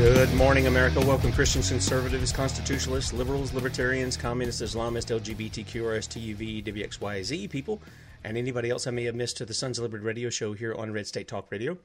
Good morning, America. Welcome, Christians, conservatives, constitutionalists, liberals, libertarians, communists, Islamists, LGBTQ, RSTUV, WXYZ people, and anybody else I may have missed to the Sons of Liberty radio show here on Red State Talk Radio.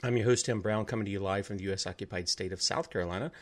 I'm your host, Tim Brown, coming to you live from the U.S. occupied state of South Carolina,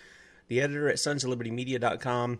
the editor at sonsoflibertymedia.com.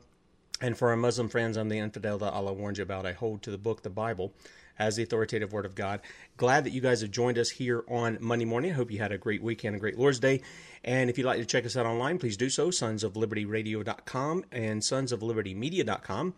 And for our Muslim friends, I'm the infidel that Allah warned you about. I hold to the book, the Bible, as the authoritative word of God. Glad that you guys have joined us here on Monday morning. I hope you had a great weekend, a great Lord's Day. And if you'd like to check us out online, please do so, sonsoflibertyradio.com and sonsoflibertymedia.com.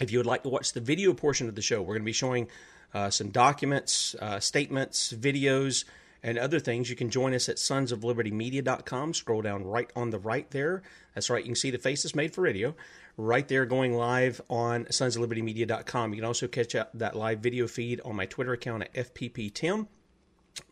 If you would like to watch the video portion of the show, we're going to be showing uh, some documents, uh, statements, videos, and other things. You can join us at sonsoflibertymedia.com. Scroll down right on the right there. That's right, you can see the faces made for radio right there going live on sonsoflibertymedia.com. You can also catch up that live video feed on my Twitter account at FPPTim,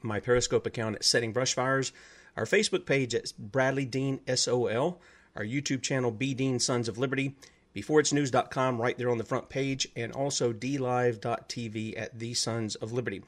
my Periscope account at Setting Brushfires, our Facebook page at Bradley Dean SOL, our YouTube channel B Dean Sons of Liberty, beforeitsnews.com right there on the front page, and also dlive.tv at the Sons of Liberty.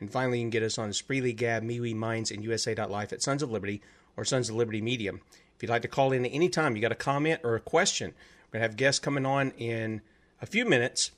And finally, you can get us on Spreely, Gab, MeWe, Minds, and USA.life at Sons of Liberty or Sons of Liberty Media. If you'd like to call in at any time, you got a comment or a question, we're going to have guests coming on in a few minutes.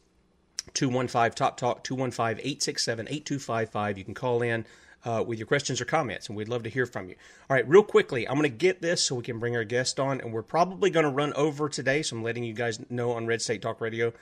215 Top Talk, 215 867 8255. You can call in uh, with your questions or comments, and we'd love to hear from you. All right, real quickly, I'm going to get this so we can bring our guest on, and we're probably going to run over today. So I'm letting you guys know on Red State Talk Radio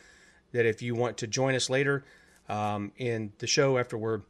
that if you want to join us later um, in the show after we're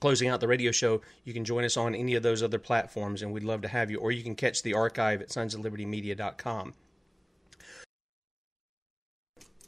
closing out the radio show, you can join us on any of those other platforms, and we'd love to have you. Or you can catch the archive at sonsoflibertymedia.com.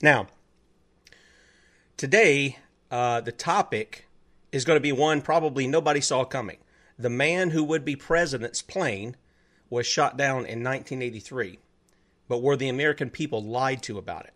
Now, today, uh, the topic is going to be one probably nobody saw coming. The man who would be president's plane was shot down in 1983, but were the American people lied to about it?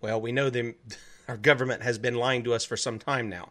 Well, we know them, our government has been lying to us for some time now.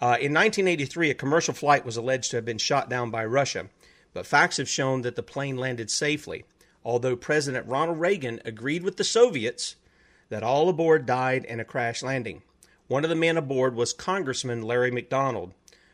Uh, in 1983, a commercial flight was alleged to have been shot down by Russia, but facts have shown that the plane landed safely. Although President Ronald Reagan agreed with the Soviets that all aboard died in a crash landing. One of the men aboard was Congressman Larry McDonald,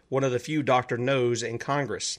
one of the few Dr. No's in Congress.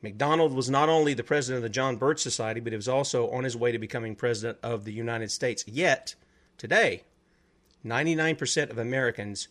McDonald was not only the president of the John Birch Society, but he was also on his way to becoming president of the United States. Yet, today, 99% of Americans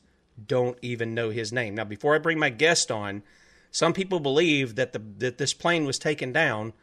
don't even know his name. Now, before I bring my guest on, some people believe that the that this plane was taken down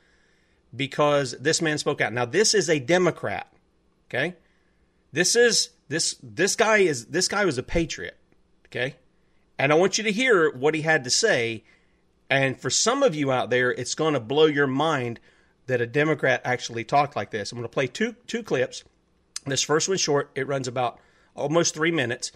because this man spoke out. Now, this is a Democrat, okay? This is this this guy is this guy was a patriot, okay? And I want you to hear what he had to say. And for some of you out there, it's going to blow your mind that a Democrat actually talked like this. I'm going to play two two clips. This first one's short. It runs about almost three minutes,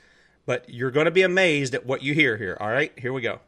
but you're going to be amazed at what you hear here. All right, here we go.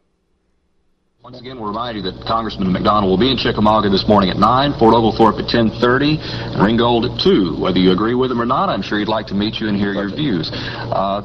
Once again, we'll remind you that Congressman McDonald will be in Chickamauga this morning at 9, Fort Oglethorpe at 10.30, and Ringgold at 2. Whether you agree with him or not, I'm sure he'd like to meet you and hear your views. Uh,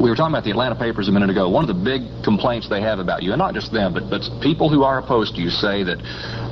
we were talking about the Atlanta papers a minute ago. One of the big complaints they have about you, and not just them, but, but people who are opposed to you say that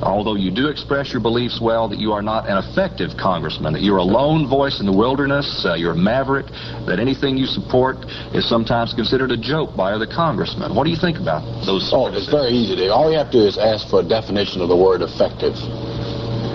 although you do express your beliefs well, that you are not an effective congressman, that you're a lone voice in the wilderness, uh, you're a maverick, that anything you support is sometimes considered a joke by other congressmen. What do you think about those? Oh, it's very easy. Dave. All you have to do is ask for a definition of the word effective.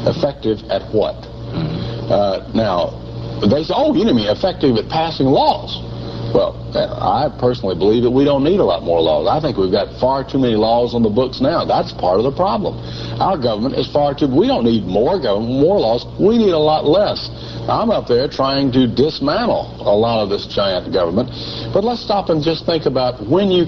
Effective at what? Mm-hmm. Uh, now, they say, oh, you know me, effective at passing laws. Well, I personally believe that we don't need a lot more laws. I think we've got far too many laws on the books now. That's part of the problem. Our government is far too. We don't need more government, more laws. We need a lot less. I'm up there trying to dismantle a lot of this giant government. But let's stop and just think about when you,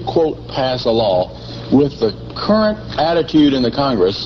quote, pass a law with the current attitude in the Congress,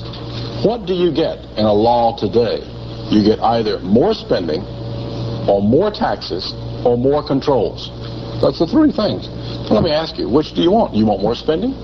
what do you get in a law today? You get either more spending or more taxes or more controls. That's the three things. Let me ask you, which do you want? You want more spending?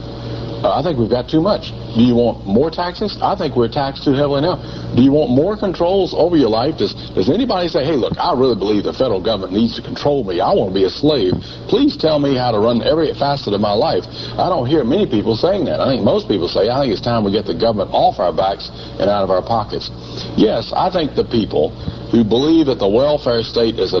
Uh, I think we've got too much. Do you want more taxes? I think we're taxed too heavily now. Do you want more controls over your life? Does, does anybody say, hey, look, I really believe the federal government needs to control me. I want to be a slave. Please tell me how to run every facet of my life. I don't hear many people saying that. I think most people say, I think it's time we get the government off our backs and out of our pockets. Yes, I think the people who believe that the welfare state is a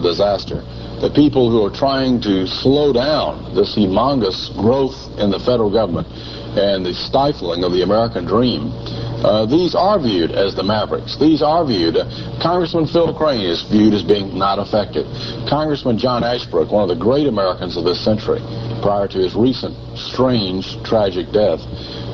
disaster, the people who are trying to slow down this humongous growth in the federal government and the stifling of the American dream, uh, these are viewed as the mavericks. These are viewed. Uh, Congressman Phil Crane is viewed as being not effective. Congressman John Ashbrook, one of the great Americans of this century, prior to his recent strange, tragic death,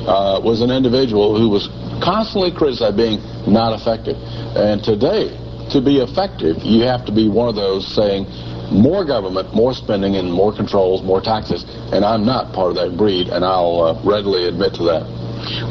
uh, was an individual who was constantly criticized being not effective. And today, to be effective, you have to be one of those saying, more government, more spending, and more controls, more taxes. And I'm not part of that breed, and I'll uh, readily admit to that.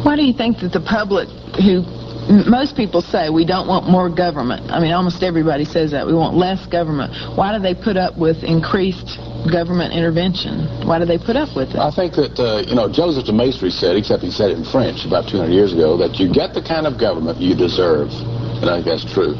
Why do you think that the public, who most people say we don't want more government. I mean, almost everybody says that. We want less government. Why do they put up with increased government intervention? Why do they put up with it? I think that, uh, you know, Joseph de Maistre said, except he said it in French about 200 years ago, that you get the kind of government you deserve. And I think that's true.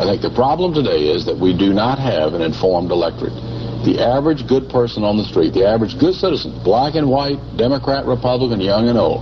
I think the problem today is that we do not have an informed electorate. The average good person on the street, the average good citizen, black and white, Democrat, Republican, young and old,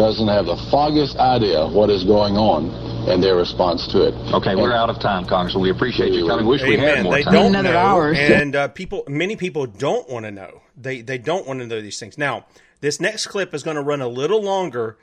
doesn't have the foggiest idea what is going on and their response to it. Okay, and we're out of time, Congressman. We appreciate you coming. Wish Amen. we had more they time. Don't Another know, hour. And uh, people, many people don't want to know. They they don't want to know these things. Now, this next clip is going to run a little longer,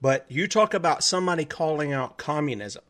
but you talk about somebody calling out communism.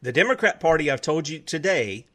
The Democrat Party, I've told you today,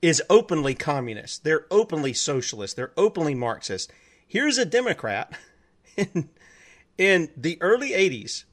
is openly communist. They're openly socialist. They're openly Marxist. Here's a Democrat in, in the early 80s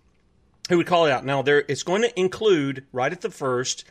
who would call it out. Now, there it's going to include, right at the first,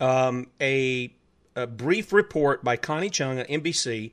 um, a, a brief report by Connie Chung at NBC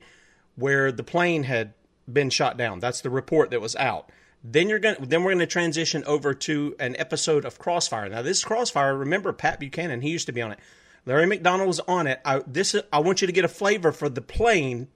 where the plane had been shot down. That's the report that was out. Then you're going. Then we're going to transition over to an episode of Crossfire. Now, this Crossfire. Remember Pat Buchanan? He used to be on it. Larry McDonald was on it. I, this I want you to get a flavor for the plane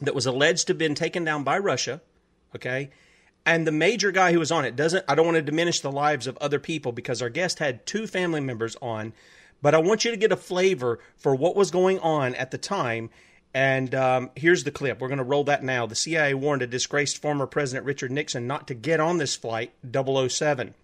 that was alleged to have been taken down by Russia. Okay, and the major guy who was on it doesn't. I don't want to diminish the lives of other people because our guest had two family members on, but I want you to get a flavor for what was going on at the time and um, here's the clip. We're going to roll that now. The CIA warned a disgraced former President Richard Nixon not to get on this flight 007.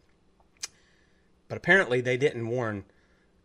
But apparently they didn't warn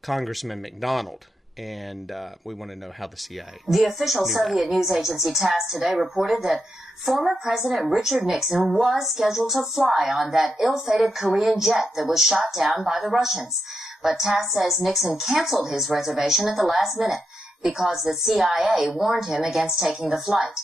Congressman McDonald. And uh, we want to know how the CIA. The official Soviet news agency TASS today reported that former President Richard Nixon was scheduled to fly on that ill-fated Korean jet that was shot down by the Russians. But TASS says Nixon canceled his reservation at the last minute because the CIA warned him against taking the flight.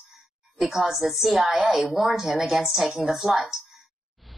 Because the CIA warned him against taking the flight.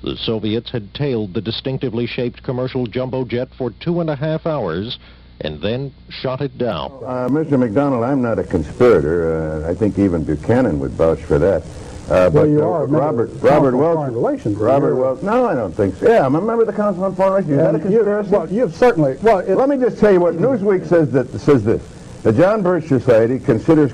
The Soviets had tailed the distinctively shaped commercial jumbo jet for two and a half hours and then shot it down. Uh, Mr. McDonald, I'm not a conspirator. Uh, I think even Buchanan would vouch for that. Uh, well, but you uh, are a Robert of Robert Council Welch. Foreign Relations. Robert You're- Welch. No, I don't think so. Yeah, I'm a member of the Council on Foreign Relations. Is that a And you- conspiracy? well, you've certainly. Well, it, Let me just tell you what Newsweek says that says this. The John Birch Society considers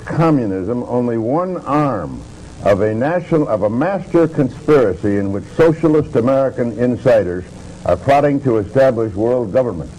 communism only one arm of a national of a master conspiracy in which socialist American insiders are plotting to establish world government.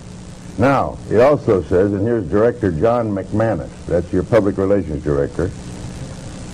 Now, it also says, and here's Director John McManus, that's your public relations director,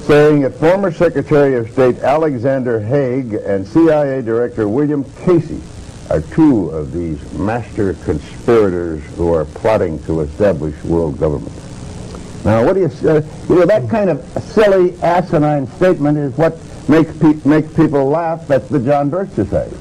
saying that former Secretary of State Alexander Haig and CIA Director William Casey are two of these master conspirators who are plotting to establish world government. Now, what do you, uh, you know, that kind of silly, asinine statement is what makes, pe- makes people laugh at the John Birch Society.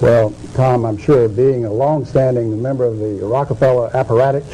well, Tom, I'm sure being a long-standing member of the Rockefeller apparatus,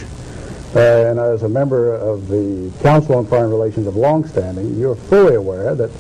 Uh, and as a member of the Council on Foreign Relations of long-standing, you're fully aware that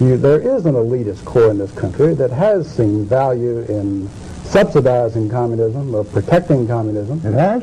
you, there is an elitist core in this country that has seen value in subsidizing communism, of protecting communism. It has?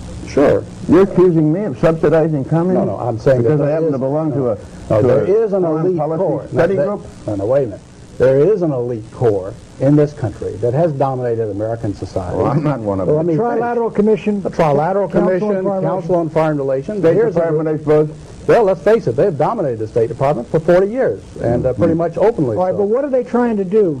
Sure. You're accusing me of subsidizing communism? No, no, I'm saying because I happen is- to belong to a No, to there a is an elite core. study Now, that- group. No, no, wait a minute. There is an elite core in this country that has dominated American society. Well, I'm not one of Well, them. let me Trilateral Commission. the Trilateral Council on Foreign Council on Foreign Relations. State Here's Department, group- I suppose. Well, let's face it, they've dominated the State Department for 40 years, and uh, pretty much openly All right, so. but what are they trying to do?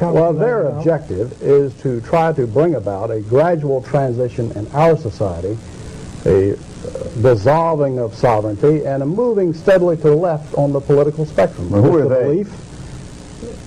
Well, their objective is to try to bring about a gradual transition in our society, a dissolving of sovereignty, and a moving steadily to the left on the political spectrum. Well, who are the they? Belief,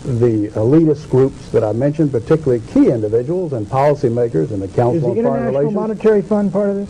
the elitist groups that I mentioned, particularly key individuals and policymakers in the Council on Foreign Relations. Is the International Monetary Fund part of this?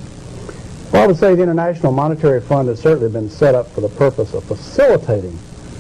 Well, I would say the International Monetary Fund has certainly been set up for the purpose of facilitating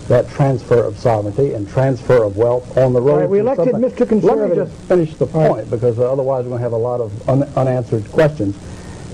that transfer of sovereignty and transfer of wealth on the road. Right, we to elected something. Mr. Let me just finish the All right. point, because otherwise we're going to have a lot of un- unanswered questions.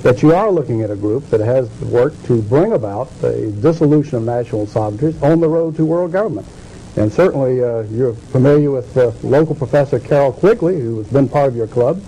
That you are looking at a group that has worked to bring about the dissolution of national sovereignties on the road to world government. And certainly uh, you're familiar with uh, local professor Carroll Quigley, who has been part of your club,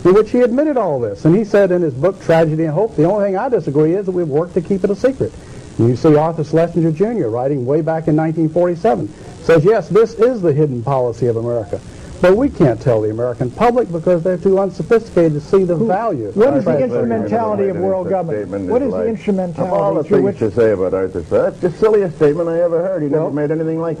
in which he admitted all this. And he said in his book, Tragedy and Hope, the only thing I disagree is that we've worked to keep it a secret. And you see Arthur Schlesinger Jr. writing way back in 1947, says, yes, this is the hidden policy of America. But we can't tell the American public because they're too unsophisticated to see the value. What is the instrumentality of world government? What is is the instrumentality? Of all the instrumentality through things which... to say about Arthur Schlesinger, that's the silliest statement I ever heard. He never made anything like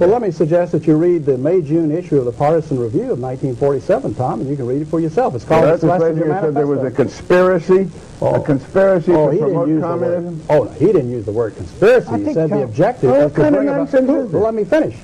Well, that. let me suggest that you read the May-June issue of the Partisan Review of 1947, Tom, and you can read it for yourself. It's called Well, the Arthur Schlesinger Schlesinger said there was a Manifesto. conspiracy, a Oh. conspiracy Oh, to he didn't promote use the communism. word. Oh, no, he didn't use the word conspiracy. I He think said the Tom- objective Well, was what to kind of bring about. nonsense is Well, let me finish.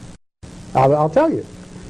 I'll, I'll tell you.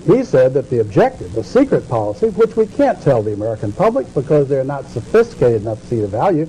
He said that the objective, the secret policy, which we can't tell the American public because they're not sophisticated enough to see the value,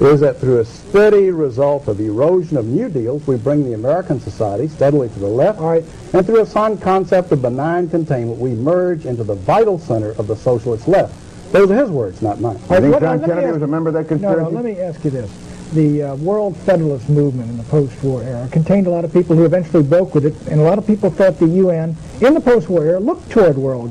is that through a steady result of erosion of new deals, we bring the American society steadily to the left, All right. and through a sound concept of benign containment, we merge into the vital center of the socialist left. Those are his words, not mine. I think what- John Kennedy ask- was a member of that No, no, let me ask you this. The uh, World Federalist Movement in the post-war era contained a lot of people who eventually broke with it, and a lot of people thought the UN, in the post-war era, looked toward world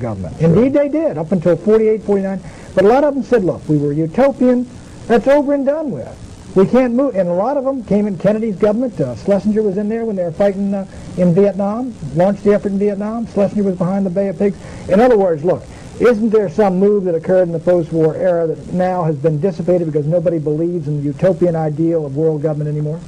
government. Indeed, they did, up until 48, 49. But a lot of them said, look, we were utopian. That's over and done with. We can't move. And a lot of them came in Kennedy's government. Uh, Schlesinger was in there when they were fighting uh, in Vietnam, launched the effort in Vietnam. Schlesinger was behind the Bay of Pigs. In other words, look, isn't there some move that occurred in the post-war era that now has been dissipated because nobody believes in the utopian ideal of world government anymore?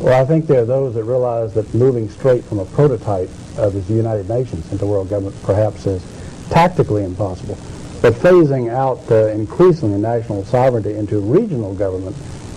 Well, I think there are those that realize that moving straight from a prototype of the United Nations into world government perhaps is tactically impossible. But phasing out uh, increasingly national sovereignty into regional government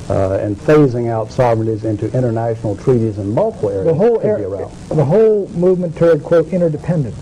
uh, and phasing out sovereignties into international treaties in multiple areas The whole could be a route. the whole movement toward quote interdependence.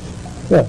Yeah.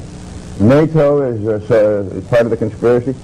NATO is, uh, is part of the conspiracy.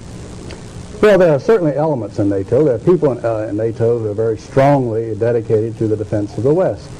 Well, there are certainly elements in NATO. There are people in, uh, in NATO who are very strongly dedicated to the defense of the West.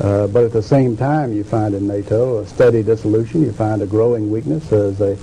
Uh, but at the same time, you find in NATO a steady dissolution. You find a growing weakness as a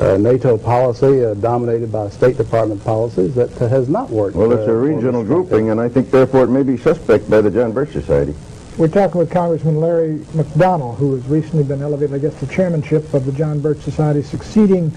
uh, NATO policy uh, dominated by State Department policies that uh, has not worked. Well, it's uh, a regional grouping, and I think therefore it may be suspect by the John Birch Society. We're talking with Congressman Larry McDonald, who has recently been elevated, I guess, to chairmanship of the John Birch Society, succeeding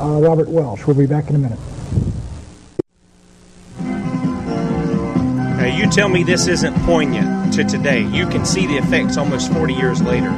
uh, Robert Welch. We'll be back in a minute. Now, you tell me this isn't poignant to today. You can see the effects almost 40 years later.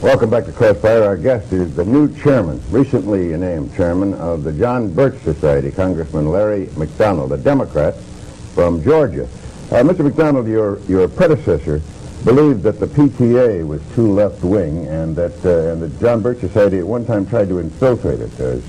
Welcome back to Crossfire. Our guest is the new chairman, recently named chairman of the John Birch Society, Congressman Larry McDonald, a Democrat from Georgia. Uh, Mr. McDonald, your, your predecessor believed that the PTA was too left-wing and that uh, and the John Birch Society at one time tried to infiltrate it, uh,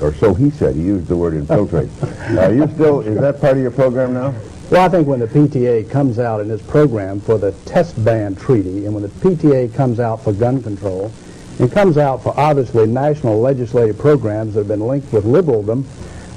or so he said. He used the word infiltrate. uh, you still, is that part of your program now? Well, I think when the PTA comes out in its program for the test ban treaty, and when the PTA comes out for gun control, and comes out for obviously national legislative programs that have been linked with liberaldom,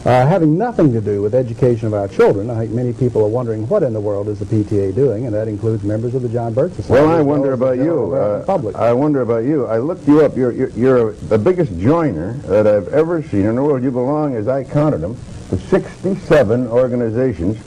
uh, having nothing to do with education of our children. I think many people are wondering what in the world is the PTA doing, and that includes members of the John Birch Society. Well, I wonder about you. Uh, public. I wonder about you. I looked you up. You're, you're, you're the biggest joiner that I've ever seen in the world. You belong, as I counted them, to 67 organizations,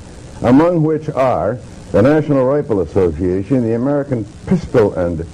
among which are the National Rifle Association, the American Pistol and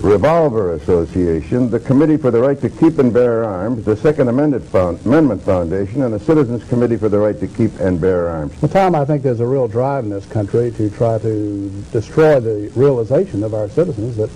Revolver Association, the Committee for the Right to Keep and Bear Arms, the Second Amendment, Found- Amendment Foundation, and the Citizens Committee for the Right to Keep and Bear Arms. Well, Tom, I think there's a real drive in this country to try to destroy the realization of our citizens that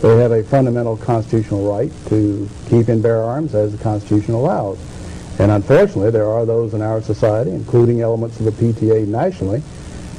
they have a fundamental constitutional right to keep and bear arms as the Constitution allows. And unfortunately, there are those in our society, including elements of the PTA nationally,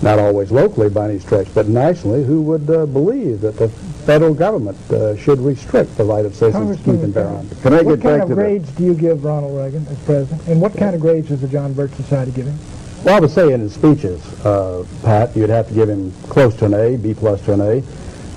not always locally by any stretch, but nationally, who would uh, believe that the federal government uh, should restrict the right of citizens to keep and bear arms. Can I what get kind back What to the... grades do you give Ronald Reagan as president? And what kind of grades is the John Birch Society giving? Well, I would say in his speeches, uh, Pat, you'd have to give him close to an A, B plus to an A.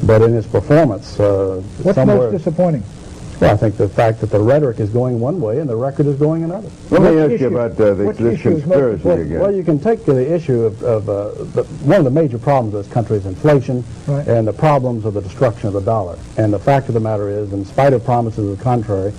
But in his performance, uh, What's most disappointing? Well, I think the fact that the rhetoric is going one way and the record is going another. Let me What ask you about uh, this, this issue is most conspiracy important? again. Well, you can take the issue of, of uh, the, one of the major problems of this country is inflation Right. and the problems of the destruction of the dollar. And the fact of the matter is, in spite of promises to the contrary,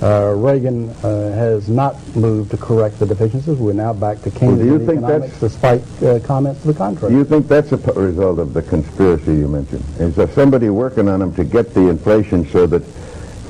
uh, Reagan uh, has not moved to correct the deficiencies. We're now back to Keynesian do you think economics, that's- despite uh, comments to the contrary. Do you think that's a p- result of the conspiracy you mentioned? Is there somebody working on them to get the inflation so that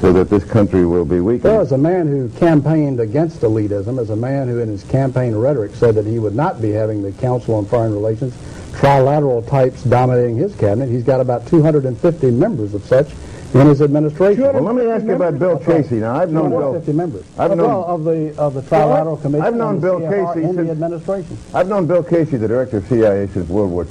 so that this country will be Well, weakened? as a man who campaigned against elitism, as a man who in his campaign rhetoric said that he would not be having the Council on Foreign Relations trilateral types dominating his cabinet, he's got about 250 members of such in his administration. Well, let me ask you about Bill Casey. Now, I've known Bill. 250 members. I've well, of the of the trilateral commission. I've known Bill CFR Casey in the administration. I've known Bill Casey, the director of CIA, since World War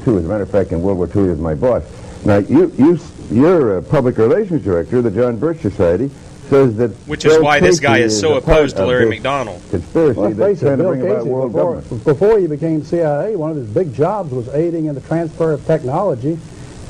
II. As a matter of fact, in World War II, he was my boss. Now, you, you, your uh, public relations director, the John Birch Society, says that Which is Bill why this guy is so opposed to Larry McDonald. Conspiracy Well, that's face trying to Bill bring about world before, government. before he became CIA, one of his big jobs was aiding in the transfer of technology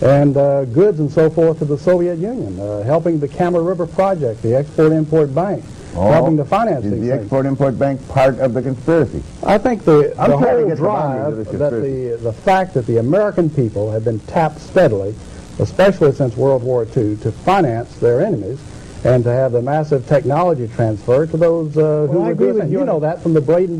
and uh, goods and so forth to the Soviet Union, uh, helping the Kama River Project, the Export-Import Bank, helping to finance is the. Export-Import Bank part of the conspiracy? I think the, I'm the whole get the drive that the, the fact that the American people have been tapped steadily, especially since World War II, to finance their enemies and to have the massive technology transfer to those uh, who Well, I agree doing with it. you You know that from the Braden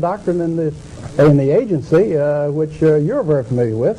Doctrine in the in the agency, uh, which uh, you're very familiar with,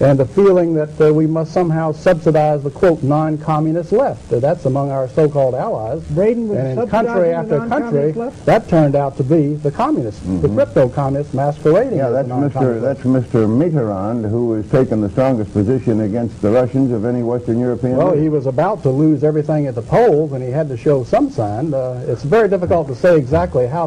and the feeling that uh, we must somehow subsidize the quote non-communist left. Uh, that's among our so-called allies. Braden was And in country after country, left? that turned out to be the communists, the crypto-communists masquerading Mm-hmm. Yeah, that's the Mr. non-communist That's Mr. Mitterrand, who has taken the strongest position against the Russians of any Western European. Well, leader. he was about to lose everything at the polls, and he had to show some sign. Uh, it's very difficult to say exactly how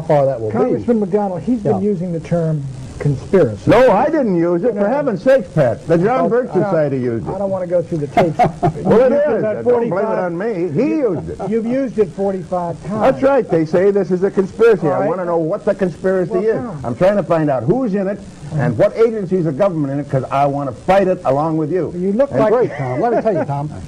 far that will be. Congressman McDonald, he's been using the term conspiracy. No, I didn't use it. For heaven's sake, Pat. The John Oh, Birch Society used it. I don't want to go through the tapes. Well, it is. Don't blame it 45 on me. He used it. You've used it 45 times. That's right. They say this is a conspiracy. All I want to know what the conspiracy Well, is. I'm trying to find out who's in it and what agencies of government in it because I want to fight it along with you. You look And like Great, Tom. Let me tell you, Tom.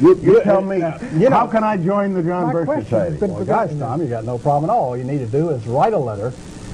You, you tell me, you know- how can I join the John Birch Society? Well, gosh, forgotten. Tom, you got no problem at all. All you need to do is write a letter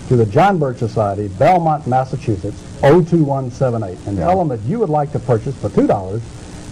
to the John Birch Society, Belmont, Massachusetts, 02178, and tell them that you would like to purchase for $2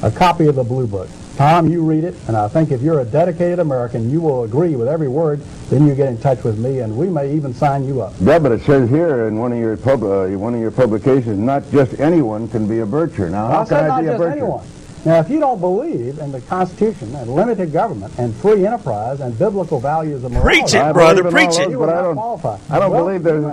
a copy of the Blue Book. Tom, you read it, and I think if you're a dedicated American, you will agree with every word. Then you get in touch with me, and we may even sign you up. Yeah, but it says here in one of your pub, uh, one of your publications, not just anyone can be a Bircher. Now, how I can I not be a just Bircher? anyone. Now, if you don't believe in the Constitution and limited government and free enterprise and biblical values of morality, Preach it, brother, believe in all preach it. those, But I don't. qualify. I don't Well, believe there's a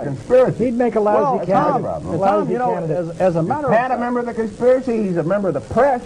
conspiracy. He'd make a lousy Well, candidate. Tom, a Tom, lousy you know, candidate. as, as a matter of Pat, a member of the conspiracy. He's a member of the press.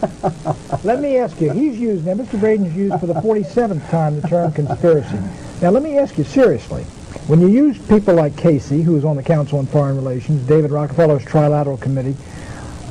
Let me ask you, he's used, now Mr. Braden's used for the 47th time the term conspiracy. Now let me ask you seriously, when you use people like Casey, who is on the Council on Foreign Relations, David Rockefeller's Trilateral Committee,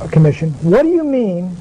uh, Commission, what do you mean,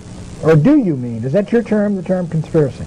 or do you mean, is that your term, the term conspiracy?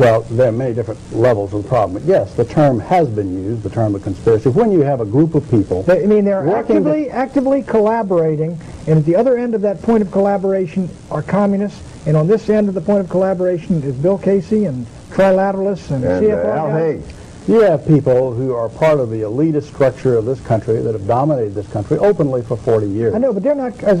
Well, there are many different levels of the problem. But yes, the term has been used, the term of conspiracy. When you have a group of people, I mean, they're actively, actively collaborating, and at the other end of that point of collaboration are communists, and on this end of the point of collaboration is Bill Casey and trilateralists and, And uh, Al. Haig. You have people who are part of the elitist structure of this country that have dominated this country openly for 40 years. I know, but they're not. Is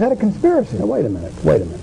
that a conspiracy? Now, wait a minute. Wait a minute.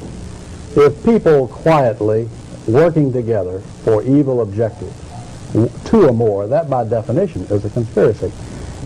If people quietly working together for evil objectives, two or more, that by definition is a conspiracy.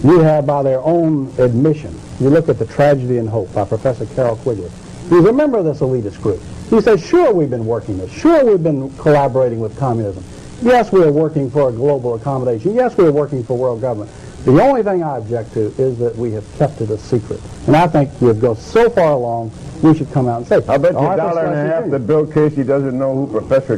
You have, by their own admission, you look at the Tragedy and Hope by Professor Carroll Quigley. He's a member of this elitist group. He says, sure, we've been working this. Sure, we've been collaborating with communism. Yes, we are working for a global accommodation. Yes, we are working for world government. The only thing I object to is that we have kept it a secret. And I think we've gone so far along, we should come out and say, I bet you "Oh, a dollar and a half that Bill Casey doesn't know who Professor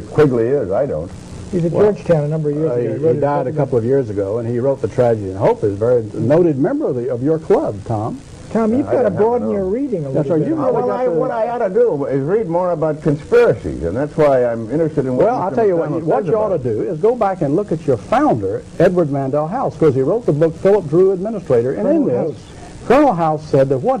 Quigley is. I don't. He's at Well, Georgetown a number of years Uh, ago. he, wrote he died a couple of years ago, and he wrote The Tragedy and Hope. Is a very noted member of, the, of your club, Tom. Tom, you've I got to broaden your reading a That's little right. bit. You Uh, really well, I, to- what I ought to do is read more about conspiracies, and that's why I'm interested in what. Well, Mr. I'll tell you what, McDonald what says you ought to do is go back and look at your founder, Edward Mandell House, because he wrote the book Philip Dru Administrator, and in Colonel this, Colonel House said that what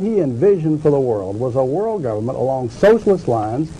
he envisioned for the world was a world government along socialist lines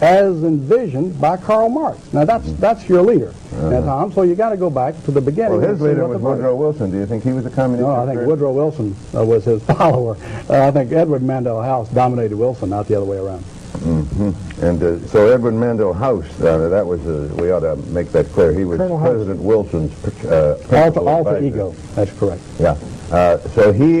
as envisioned by Karl Marx. Now, that's that's your leader, now, Tom, so you got to go back to the beginning. Uh-huh. Well, his leader was Woodrow Wilson. Do you think he was a communist? No, I think? Woodrow Wilson uh, was his follower. Uh, I think Edward Mandell House dominated Wilson, not the other way around. Mm-hmm. And uh, so Edward Mandell House, uh, that was, uh, we ought to make that clear. He was Colonel House. President Wilson's uh, Alter, alter ego. That's correct. Yeah. Uh, so he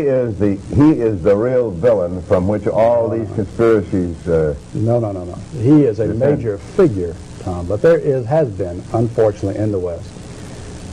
is the he is the real villain from which all these conspiracies. Uh, No, no, no, no. He is a Yes, major figure, Tom, but there is has been, unfortunately, in the West,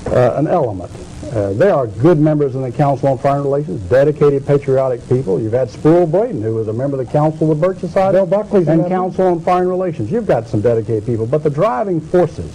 uh, an element. Uh, there are good members in the Council on Foreign Relations, dedicated, patriotic people. You've had Spruille Braden, who was a member of the Council of the Birch Society, Bill Buckley's a and. Council on Foreign Relations. You've got some dedicated people, but the driving forces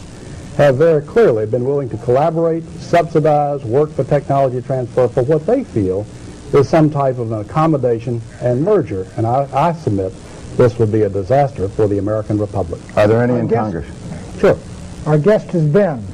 have very clearly been willing to collaborate, subsidize, work for technology transfer for what they feel is some type of an accommodation and merger. And I, I submit this would be a disaster for the American Republic. are there any in guess- Congress? Sure. Our guest has been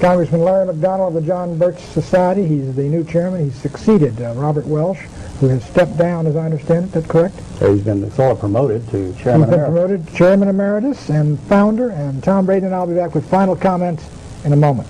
Congressman Larry McDonald of the John Birch Society. He's the new chairman. He's succeeded uh, Robert Welch, who has stepped down, as I understand it. That's correct? He's been sort of promoted to He's chairman been emeritus. promoted to chairman emeritus and founder. And Tom Braden and I'll be back with final comments in a moment.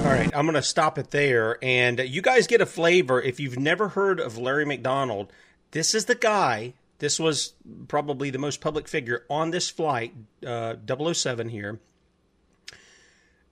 All right, I'm going to stop it there. And you guys get a flavor. If you've never heard of Larry McDonald, this is the guy. This was probably the most public figure on this flight, uh, 007 here,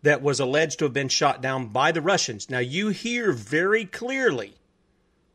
that was alleged to have been shot down by the Russians. Now, you hear very clearly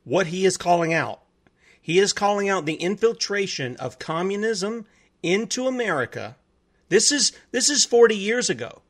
what he is calling out. He is calling out the infiltration of communism into America. This is this is 40 years ago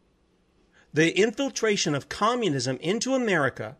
the infiltration of communism into America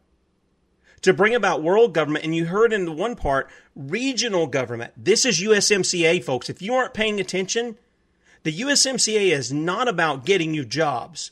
to bring about world government. And you heard in the one part, regional government. This is USMCA, folks. If you aren't paying attention, the USMCA is not about getting you jobs.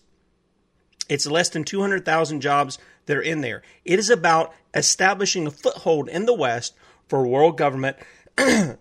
It's less than 200,000 jobs that are in there. It is about establishing a foothold in the West for world government.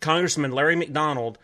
Congressman Larry McDonald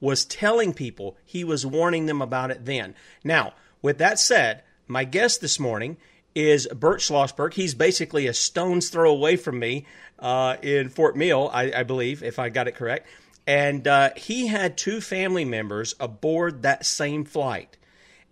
was telling people, he was warning them about it then. Now, with that said, my guest this morning is Bert Schlossberg. He's basically a stone's throw away from me uh, in Fort Mill, I, I believe, if I got it correct. And uh, he had two family members aboard that same flight.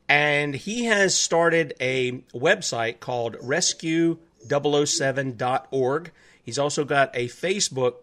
And he has started a website called rescue007.org. He's also got a Facebook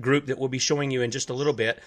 group that we'll be showing you in just a little bit.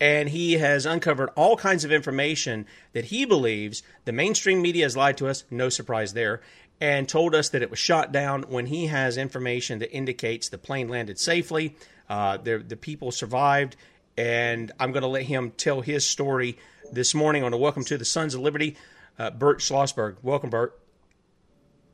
And he has uncovered all kinds of information that he believes the mainstream media has lied to us, no surprise there, and told us that it was shot down when he has information that indicates the plane landed safely, uh, the, the people survived, and I'm going to let him tell his story this morning on a Welcome to the Sons of Liberty. Uh, Bert Schlossberg. Welcome, Bert.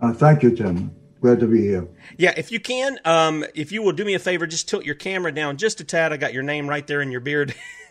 Uh, thank you, Tim. Glad to be here. Yeah, if you can, um, if you will do me a favor, just tilt your camera down just a tad. I got your name right there in your beard.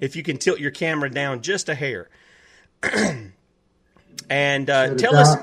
if you can tilt your camera down just a hair. and uh, tell us.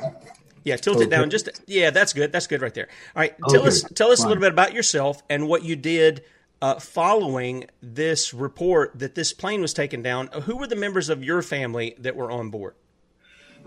Yeah, tilt it down just. Yeah, that's good. That's good right there. All right, tell Okay, us tell us a little bit about yourself and what you did uh, following this report that this plane was taken down. Who were the members of your family that were on board?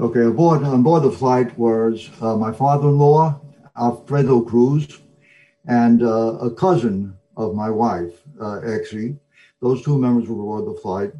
Okay, aboard, on board the flight was uh, my father-in-law, Alfredo Cruz, and uh, a cousin of my wife, uh, actually. Those two members were aboard the flight.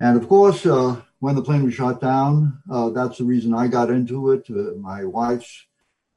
And of course, uh, when the plane was shot down, uh, that's the reason I got into it. Uh, my wife's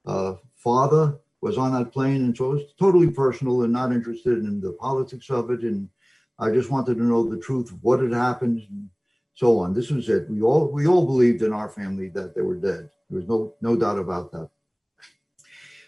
uh, father was on that plane, and so it was totally personal and not interested in the politics of it. And I just wanted to know the truth of what had happened and so on. This was it. We all we all believed in our family that they were dead. There was no no doubt about that.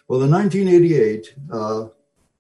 Well, in 1988, uh,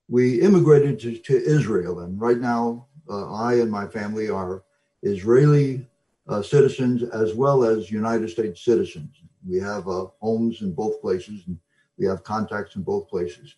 we immigrated to, to, Israel, and right now, uh, I and my family are Israeli uh, citizens as well as United States citizens. We have uh, homes in both places, and we have contacts in both places.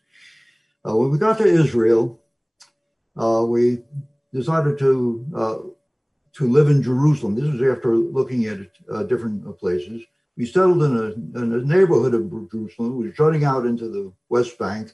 Uh, when we got to Israel, uh, we decided to uh, to live in Jerusalem. This was after looking at uh, different places. We settled in a, in a neighborhood of Jerusalem. We were jutting out into the West Bank.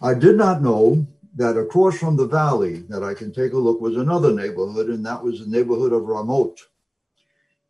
I did not know that across from the valley that I can take a look was another neighborhood, and that was the neighborhood of Ramot.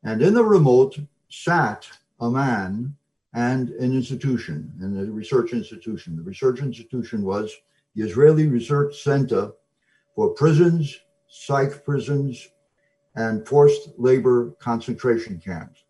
And in the Ramot sat a man and an institution, and a research institution. The research institution was the Israeli Research Center for Prisons, Psych Prisons, and Forced Labor Concentration Camps.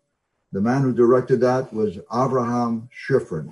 The man who directed that was Avraham Shifrin.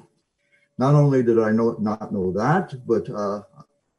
Not only did I know, not know that, but uh,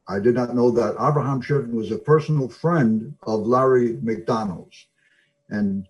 I did not know that Abraham Shifrin was a personal friend of Larry McDonald's. And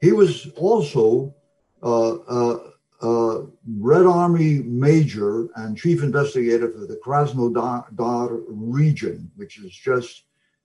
he was also uh, uh, uh, Red Army major and chief investigator for the Krasnodar region, which is just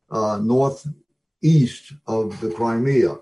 uh, northeast of the Crimea.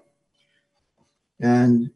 And,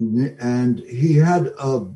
and he had a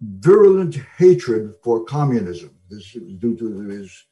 virulent hatred for communism. This was due to his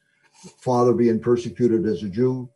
father being persecuted as a Jew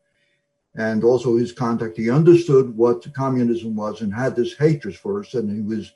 and also his contact. He understood what communism was and had this hatred for us, and he was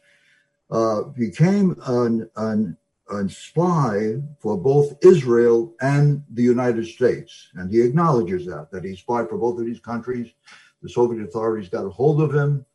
uh, became an, an, a spy for both Israel and the United States, and he acknowledges that that he spied for both of these countries. The Soviet authorities got a hold of him,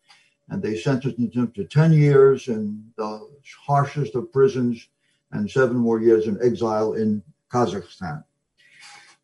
and they sentenced him to ten years in the harshest of prisons and seven more years in exile in Kazakhstan.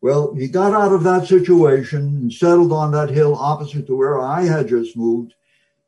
Well, he got out of that situation and settled on that hill opposite to where I had just moved.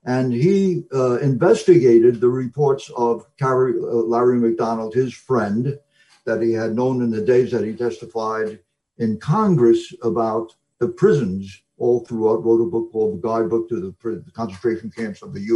And he uh, investigated the reports of Larry, uh, Larry McDonald, his friend, that he had known in the days that he testified in Congress about the prisons all throughout, wrote a book called The Guidebook to the, Concentration Camps of the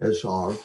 USSR.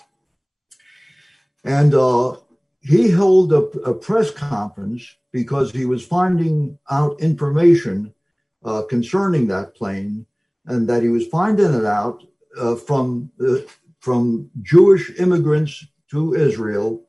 And uh, he held a, a, press conference because he was finding out information uh, concerning that plane and that he was finding it out uh, from, from Jewish immigrants to Israel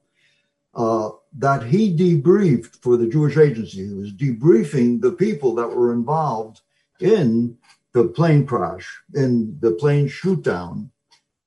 uh, that he debriefed for the Jewish agency. He was debriefing the people that were involved in the plane crash, in the plane shoot down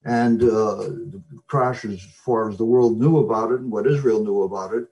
and uh, the crash as far as the world knew about it and what Israel knew about it.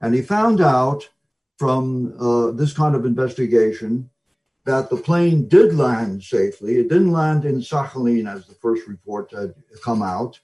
And he found out from uh, this kind of investigation that the plane did land safely. It didn't land in Sakhalin as the first report had come out,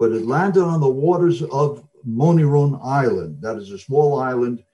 but it landed on the waters of Moneron Island. That is a small island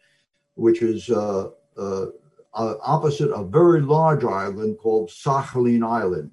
which is uh, uh, uh opposite a very large island called Sakhalin Island.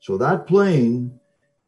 So that plane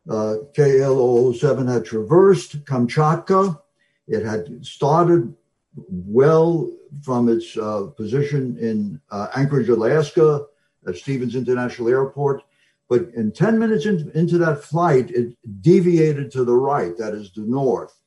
uh, KL007 had traversed Kamchatka. It had started well from its uh, position in uh, Anchorage, Alaska, at Stevens International Airport. But in 10 minutes in, into that flight, it deviated to the right, that is the north.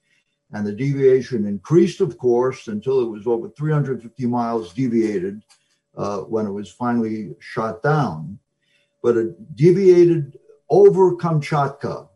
And the deviation increased, of course, until it was over 350 miles deviated uh, when it was finally shot down. But it deviated over Kamchatka.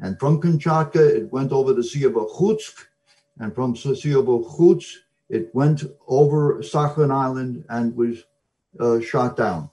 And from Kamchatka, it went over the Sea of Okhotsk. And from the Sea it went over Sakhalin Island and was uh, shot down.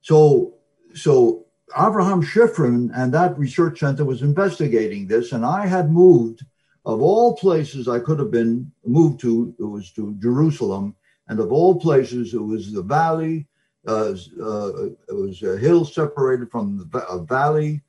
So, so Abraham Shifrin and that research center was investigating this, and I had moved, of all places I could have been moved to, it was to Jerusalem, and of all places, it was the valley uh, uh, it was a hill separated from a valley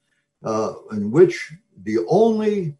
uh, in which the only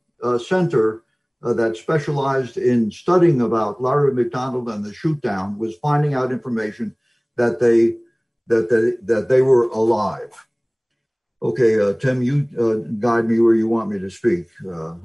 center that specialized in studying about Larry McDonald and the shoot down was finding out information that they that they, that they were alive. Okay, uh, Tim, you uh, guide me where you want me to speak. Uh,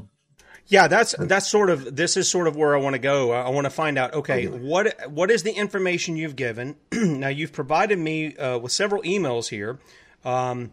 yeah, that's that's sort of this is sort of where I want to go. I want to find out. Okay, okay, what what is the information you've given? now you've provided me uh, with several emails here. Um,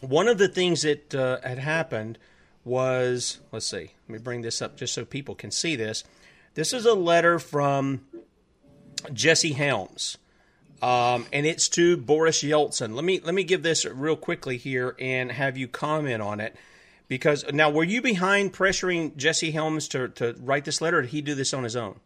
one of the things that uh, had happened was let's see. Let me bring this up just so people can see this. This is a letter from Jesse Helms. Um, and it's to Boris Yeltsin. Let me let me give this real quickly here and have you comment on it. Because now, were you behind pressuring Jesse Helms to, to write this letter, or did he do this on his own?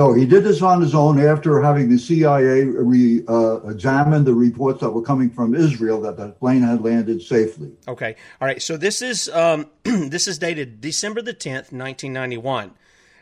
No, he did this on his own after having the CIA re, uh, examine the reports that were coming from Israel that the plane had landed safely. Okay, all right. So this is um, this is dated December the tenth, nineteen ninety one.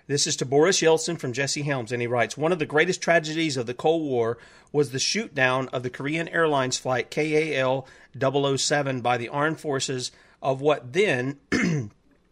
This is to Boris Yeltsin from Jesse Helms, and he writes One of the greatest tragedies of the Cold War was the shoot down of the Korean Airlines flight KAL 007 by the armed forces of what then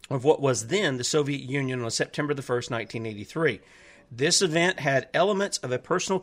of what was then the Soviet Union on September the 1st, 1983. This event had elements of a personal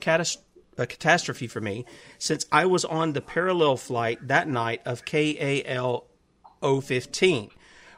a catastrophe for me since I was on the parallel flight that night of KAL 015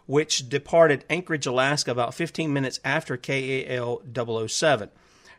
which departed Anchorage, Alaska, about 15 minutes after KAL 007.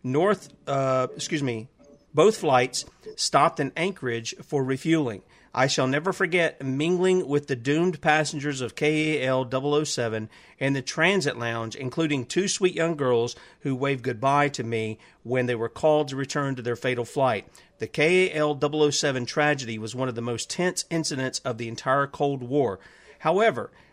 North, uh, excuse me, both flights stopped in Anchorage for refueling. I shall never forget mingling with the doomed passengers of KAL 007 in the transit lounge, including two sweet young girls who waved goodbye to me when they were called to return to their fatal flight. The KAL 007 tragedy was one of the most tense incidents of the entire Cold War. However,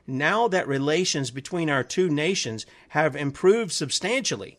now that relations between our two nations have improved substantially,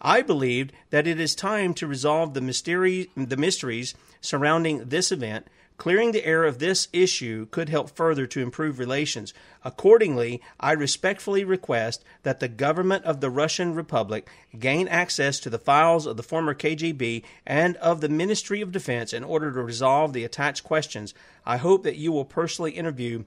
I believed that it is time to resolve the, mystery, the mysteries surrounding this event. Clearing the air of this issue could help further to improve relations. Accordingly, I respectfully request that the government of the Russian Republic gain access to the files of the former KGB and of the Ministry of Defense in order to resolve the attached questions. I hope that you will personally interview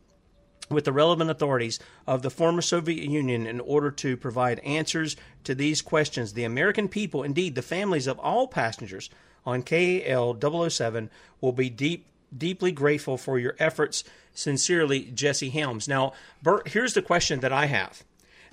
with the relevant authorities of the former Soviet Union in order to provide answers to these questions. The American people, indeed the families of all passengers on KAL 007, will be deep, deeply grateful for your efforts. Sincerely, Jesse Helms. Now, Bert, here's the question that I have.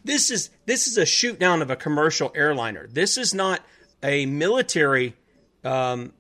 This is this is a shoot down of a commercial airliner. This is not a military um,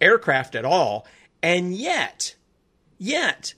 aircraft at all, and yet, yet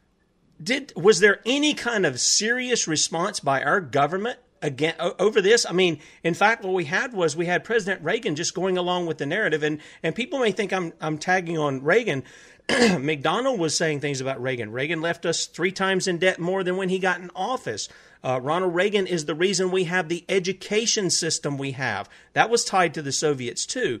did was there any kind of serious response by our government again over this i mean in fact what we had was we had president reagan just going along with the narrative and and people may think i'm i'm tagging on reagan. Mcdonald was saying things about reagan. Reagan left us three times in debt more than when he got in office. Uh, ronald reagan is the reason we have the education system we have. That was tied to the soviets too.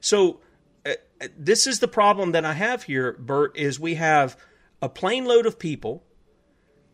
So uh, this is the problem that i have here bert is we have a plane load of people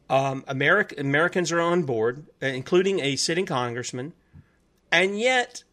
um, America, Americans are on board, uh, including a sitting congressman, and yet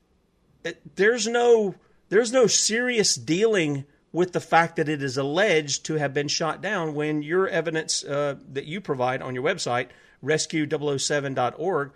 it, uh, there's no there's no serious dealing with the fact that it is alleged to have been shot down when your evidence uh, that you provide on your website rescue007.org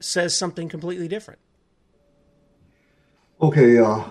says something completely different. Okay, uh,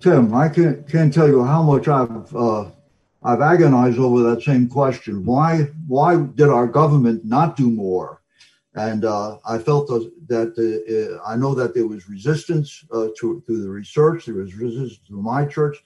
Tim, I can't, can't tell you how much I've uh, I've agonized over that same question. Why, why did our government not do more? And uh, I felt that uh, I know that there was resistance uh, to, to the research. There was resistance to my church.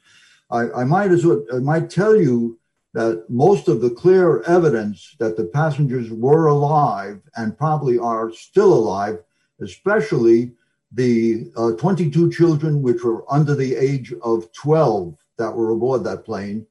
I, I might as well, I might tell you that most of the clear evidence that the passengers were alive and probably are still alive, especially the uh, 22 children which were under the age of 12 that were aboard that plane,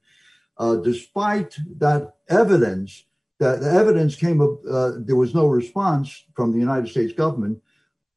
uh, despite that evidence, that the evidence came up, uh, there was no response from the United States government.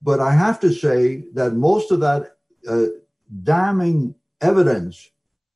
But I have to say that most of that uh, damning evidence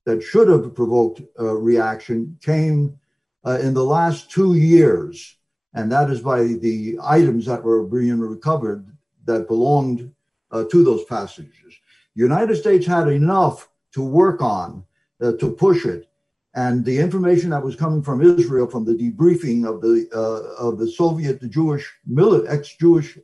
that should have provoked a reaction came uh, in the last two years. And that is by the items that were being recovered that belonged uh, to those passengers. The United States had enough to work on uh, to push it and the information that was coming from Israel from the debriefing of the uh, of the Soviet the Jewish mili- ex-Jewish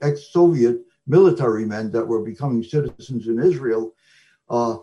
ex-Soviet military men that were becoming citizens in Israel, uh,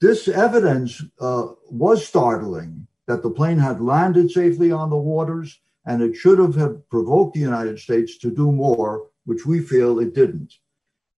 this evidence uh, was startling that the plane had landed safely on the waters and it should have, have provoked the United States to do more, which we feel it didn't.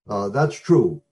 Uh, that's true.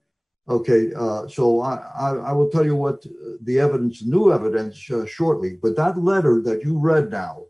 Okay, uh, so I, I, I, will tell you what the evidence, new evidence, uh, shortly. But that letter that you read now,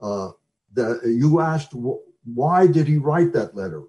uh, that you asked, why did he write that letter?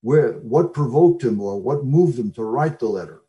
Where, what provoked him, or what moved him to write the letter?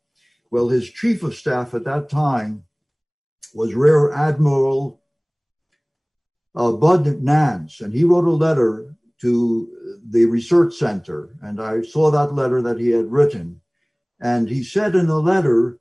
Well, his chief of staff at that time was Rear Admiral uh, Bud Nance, and he wrote a letter to the research center. And I saw that letter that he had written. And he said in the letter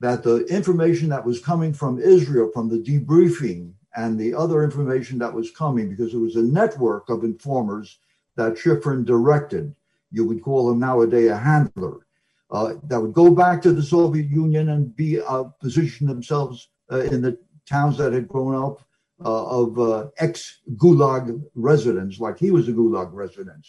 that the information that was coming from Israel, from the debriefing, and the other information that was coming, because it was a network of informers that Shifrin directed. You would call him nowadays a handler uh, that would go back to the Soviet Union and be uh, position themselves uh, in the towns that had grown up uh, of uh, ex-Gulag residents, like he was a Gulag resident.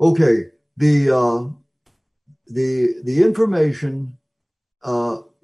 Okay, the uh, the the information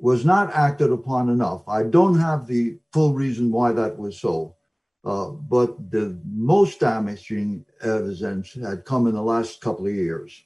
was not acted upon enough. I don't have the full reason why that was so. Uh, but the most damaging evidence had come in the last couple of years.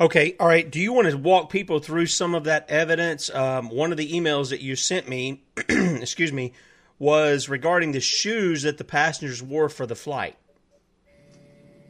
Okay, all right. Do you want to walk people through some of that evidence? Um, one of the emails that you sent me, excuse me, was regarding the shoes that the passengers wore for the flight.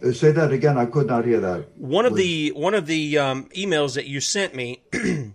Uh, say that again. I could not hear that. One of the one of the um, emails that you sent me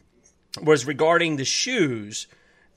was regarding the shoes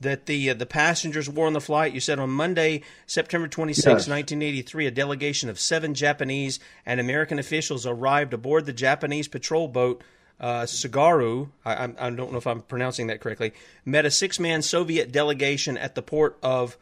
that the uh, the passengers wore on the flight. You said on Monday, September 26, yes. 1983, a delegation of seven Japanese and American officials arrived aboard the Japanese patrol boat uh, Tsugaru. I, I, don't know if I'm pronouncing that correctly. Met a six man Soviet delegation at the port of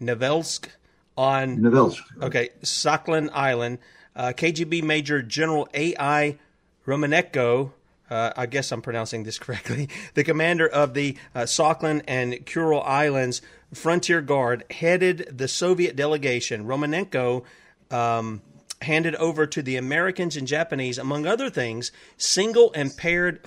Novelsk on Novelsk. Okay, Sakhalin Island. Uh, KGB Major General A.I. Romanenko uh, I guess I'm pronouncing this correctly, the commander of the uh, Sakhalin and Kuril Islands Frontier Guard headed the Soviet delegation. Romanenko um, handed over to the Americans and Japanese, among other things, single and paired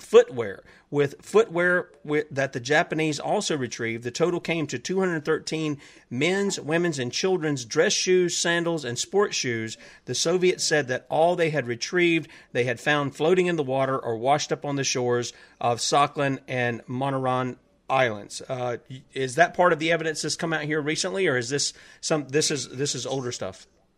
footwear. With footwear that the Japanese also retrieved, the total came to 213 men's, women's, and children's dress shoes, sandals, and sports shoes. The Soviets said that all they had retrieved they had found floating in the water or washed up on the shores of Sakhalin and Moneron islands. Uh, is that part of the evidence that's come out here recently, or is this some? This is this is older stuff.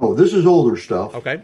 Oh, this is older stuff. Okay.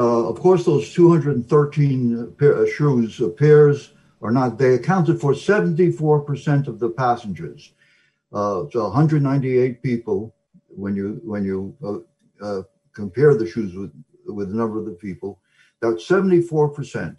Uh, of course, those 213 pair, uh, shoes uh, pairs are not. They accounted for 74% of the passengers. Uh, so 198 people. When you when you uh, uh, compare the shoes with with the number of the people, that's 74%.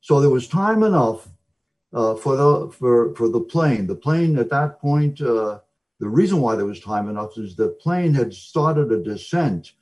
So there was time enough for the for for the plane. The plane at that point. the reason why there was time enough is the plane had started a descent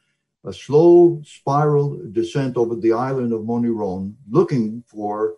a slow spiral descent over the island of Moneron, looking for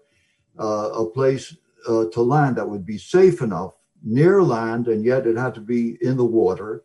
uh, a place uh, to land that would be safe enough near land, and yet it had to be in the water.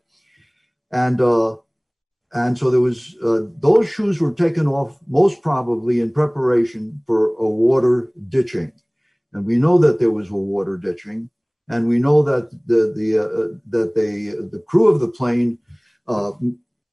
And uh, and so there was uh, those shoes were taken off most probably in preparation for a water ditching, and we know that there was a water ditching, and we know that the the uh, that they the crew of the plane uh,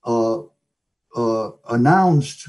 uh, announced,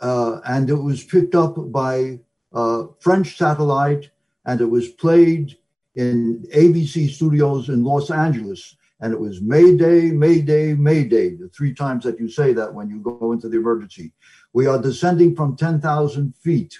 uh, and it was picked up by uh, French satellite, and it was played in ABC studios in Los Angeles. And it was Mayday, Mayday, Mayday, the three times that you say that when you go into the emergency. We are descending from 10,000 feet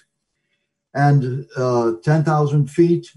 and uh, 10,000 feet,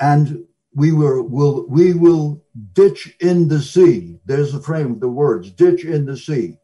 and we were will we will ditch in the sea. There's the frame, of the words ditch in the sea.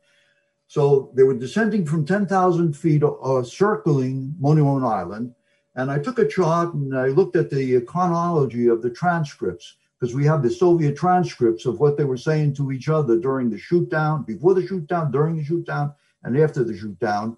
So they were descending from 10,000 feet, uh, circling Moneron Island. And I took a chart and I looked at the chronology of the transcripts because we have the Soviet transcripts of what they were saying to each other during the shoot down, before the shoot down, during the shoot down, and after the shoot down.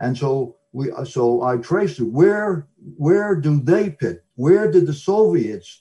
And so we, so I traced it. Where, where do they pick? Where did the Soviets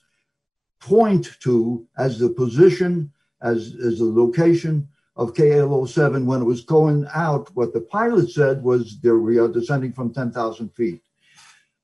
point to as the position, as, as the location of KL07 when it was going out, what the pilot said was there we are descending from 10,000 feet.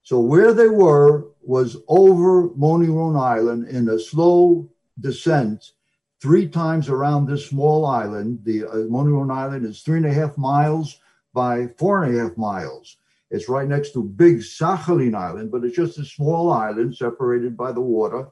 So where they were was over Moneron Island in a slow descent three times around this small island. The uh, Island is three and a half miles by four and a half miles. It's right next to big Sakhalin Island, but it's just a small island separated by the water.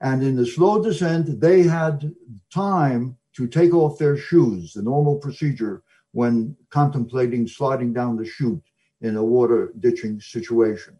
And in the slow descent, they had time to take off their shoes, the normal procedure when contemplating sliding down the chute in a water ditching situation.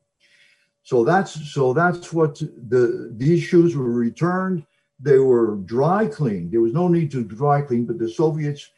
So that's so that's what the these shoes were returned. They were dry cleaned. There was no need to dry clean, but the Soviets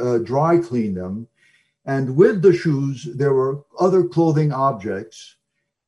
uh, dry cleaned them. And with the shoes, there were other clothing objects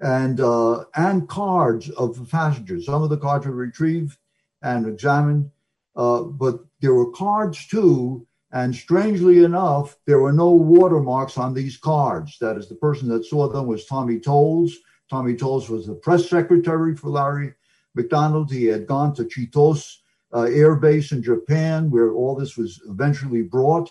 and uh, and cards of passengers. Some of the cards were retrieved and examined, uh, but there were cards too. And strangely enough, there were no watermarks on these cards. That is, the person that saw them was Tommy Tolles. Tommy Tolles was the press secretary for Larry McDonald. He had gone to Chitose uh, Air Base in Japan, where all this was eventually brought,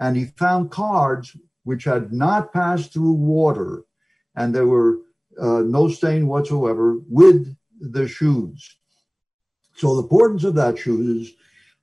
and he found cards which had not passed through water, and there were uh, no stain whatsoever with the shoes. So the importance of that shoes is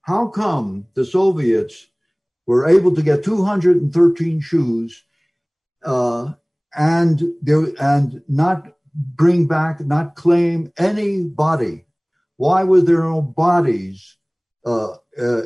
how come the Soviets were able to get 213 shoes uh, and there, and not bring back, not claim any body? Why were there no bodies uh, uh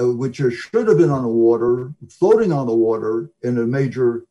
uh, which are, should have been on the water, floating on the water in a major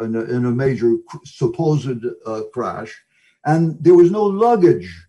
in a, in a major supposed uh, crash, and there was no luggage.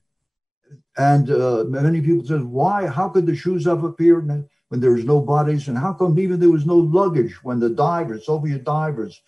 And uh, many people said, "Why? How could the shoes have appeared when there was no bodies? And how come even there was no luggage when the divers, Soviet divers,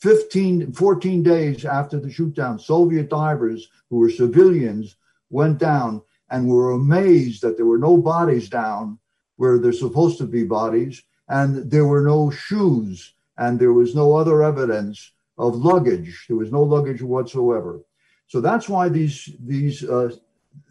15, 14 days after the shoot down, Soviet divers who were civilians went down and were amazed that there were no bodies down where there's supposed to be bodies, and there were no shoes, and there was no other evidence of luggage. There was no luggage whatsoever. So that's why these these uh,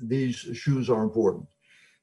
these shoes are important.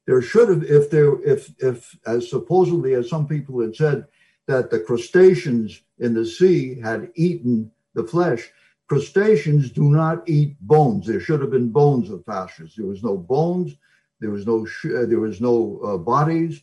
There should have, if there, if if as supposedly as some people had said, that the crustaceans in the sea had eaten the flesh. Crustaceans do not eat bones. There should have been bones of passengers. There was no bones. There was no sh- uh, there was no uh, bodies,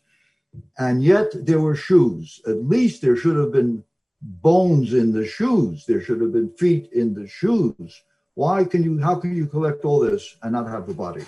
and yet there were shoes. At least there should have been bones in the shoes. There should have been feet in the shoes. Why can you? How can you collect all this and not have the bodies?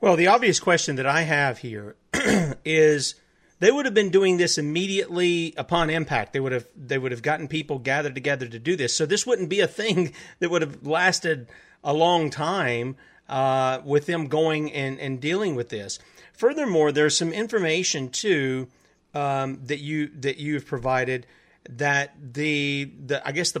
Well, the obvious question that I have here is they would have been doing this immediately upon impact. They would have they would have gotten people gathered together to do this. So this wouldn't be a thing that would have lasted a long time uh, with them going and, and dealing with this. Furthermore, there's some information too um, that you that you've provided that the the I guess the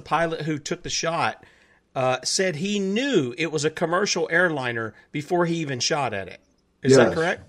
pilot who took the shot uh, said he knew it was a commercial airliner before he even shot at it. Is yes. that correct?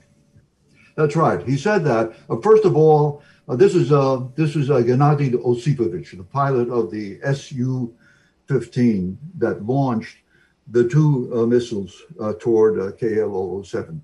That's right. He said that. Uh, first of all, uh, this is uh, this is uh, Gennady Osipovich, the pilot of the Su-15 that launched the two uh, missiles uh, toward uh, KL 007.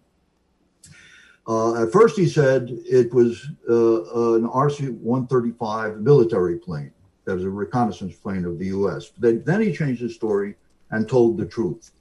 Uh, at first, he said it was uh, an RC 135 military plane that was a reconnaissance plane of the US. Then, he changed his story and told the truth.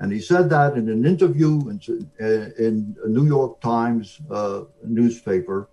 And he said that in an interview in, a New York Times uh, newspaper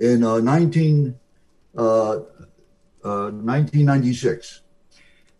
in uh, 19, uh, uh, 1996.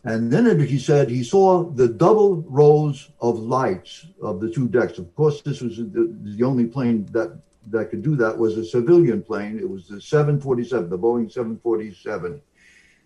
And then he said he saw the double rows of lights of the two decks. Of course, this was the only plane that, that could do that was a civilian plane. It was the 747, the Boeing 747.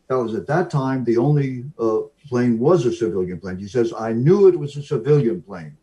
That was at that time the only uh, plane was a civilian plane. He says, I knew it was a civilian plane.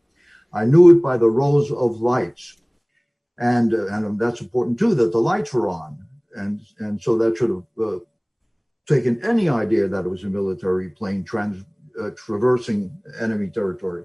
I knew it by the rows of lights. And, uh, and that's important too, that the lights were on. And, and so that should have uh, taken any idea that it was a military plane trans, uh, traversing enemy territory.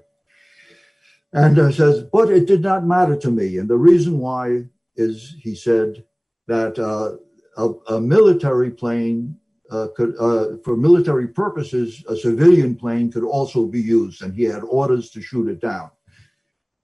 And uh, says, but it did not matter to me. And the reason why is, he said, that uh, a, a, military plane uh, could, uh, for military purposes, a civilian plane could also be used, and he had orders to shoot it down.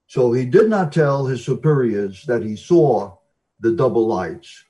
So he did not tell his superiors that he saw the double lights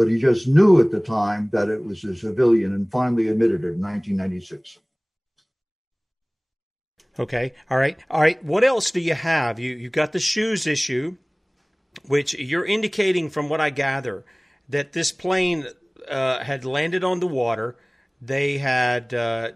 but he just knew at the time that it was a civilian and finally admitted it in 1996. Okay. All right. All right. What else do you have? You you've got the shoes issue, which you're indicating from what I gather that this plane uh, had landed on the water. They had uh,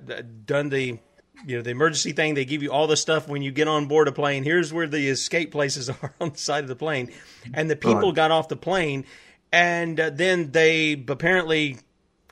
done the you know the emergency thing. They give you all the stuff when you get on board a plane. Here's where the escape places are on the side of the plane, and the people right. got off the plane, and uh, then they apparently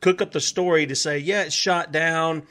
cook up the story to say, yeah, it's shot down,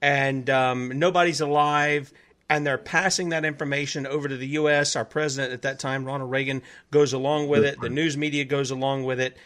and um, nobody's alive. And they're passing that information over to the U.S. Our president at that time, Ronald Reagan, goes along with it. The news media goes along with it.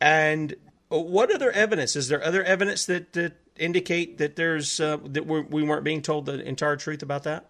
And what other evidence? Is there other evidence that, that indicate that there's uh, that we're, we were not being told the entire truth about that?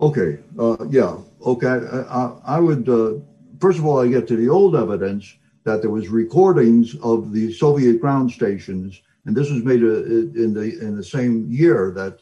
Okay. Uh, yeah. Okay. I, I would uh, first of all I get to the old evidence that there was recordings of the Soviet ground stations, and this was made uh, in the in the same year that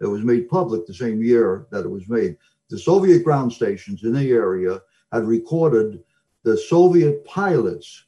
it was made public. The same year that it was made, the Soviet ground stations in the area had recorded the Soviet pilots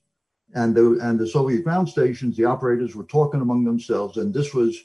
and the and the Soviet ground stations. The operators were talking among themselves, and this was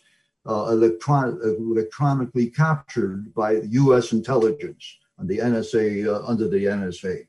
uh, electron- electronically captured by U.S. intelligence and the NSA uh, under the NSA.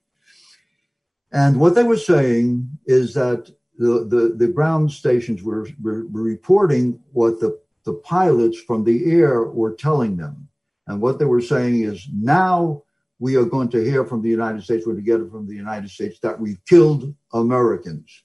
And what they were saying is that the, the, the ground stations were, were, were reporting what the, the pilots from the air were telling them. And what they were saying is now we are going to hear from the United States, we're to get it from the United States that we've killed Americans.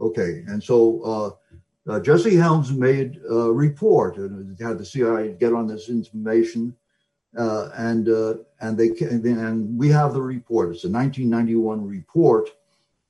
Okay, and so uh, uh, Jesse Helms made a report and had the CIA get on this information uh, and uh, and they and we have the report. It's a 1991 report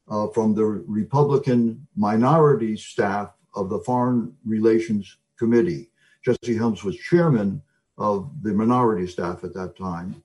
uh, from the Republican minority staff of the Foreign Relations Committee. Jesse Helms was chairman of the minority staff at that time,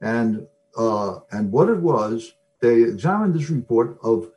and uh, and what it was, they examined this report of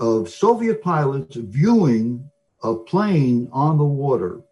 of Soviet pilots viewing a plane on the water.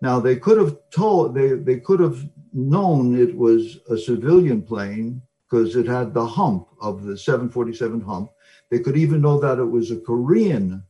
Now they could have told they they could have known it was a civilian plane because it had the hump of the 747 hump. They could even know that it was a Korean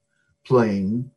plane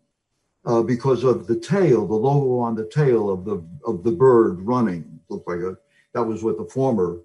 uh, because of the tail, the logo on the tail of the of the bird running. Looked like a that was what the former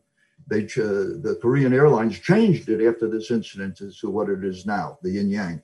they uh, the Korean Airlines changed it after this incident to what it is now, the yin yang.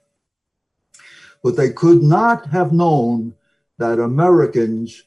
But they could not have known that Americans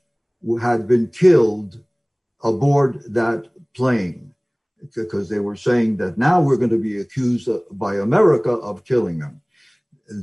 had been killed aboard that plane because they were saying that now we're going to be accused by America of killing them.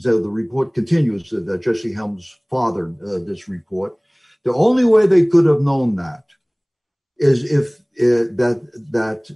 So the report continues that Jesse Helms fathered uh, this report. The only way they could have known that is if uh, that that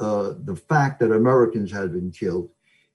uh, the fact that Americans had been killed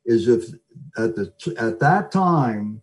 is if at the at that time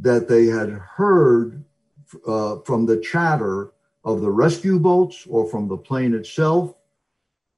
that they had heard uh, from the chatter of the rescue boats or from the plane itself,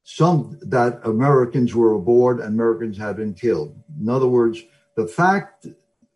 some that Americans were aboard and Americans had been killed. In other words, the fact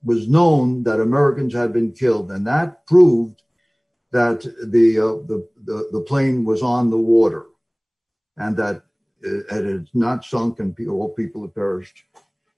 was known that Americans had been killed, and that proved that the uh, the, the, the plane was on the water, and that it, had not sunk and all people had perished,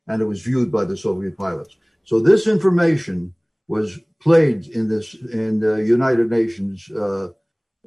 and it was viewed by the Soviet pilots. So this information was played in this in the United Nations uh,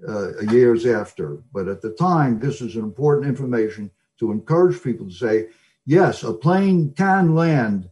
uh, years after. But at the time, this is important information to encourage people to say, yes, a plane can land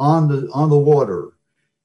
on the on the water.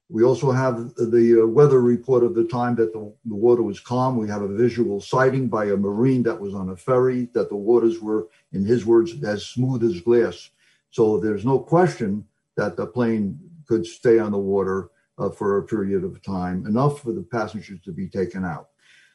We also have the uh, weather report of the time that the, the water was calm. We have a visual sighting by a Marine that was on a ferry that the waters were, in his words, as smooth as glass. So there's no question that the plane could stay on the water uh, for a period of time, enough for the passengers to be taken out.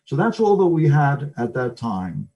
So that's all that we had at that time.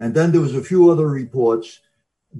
And then there was a few other reports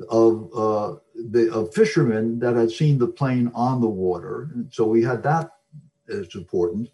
of uh, the of fishermen that had seen the plane on the water. And so we had that as important.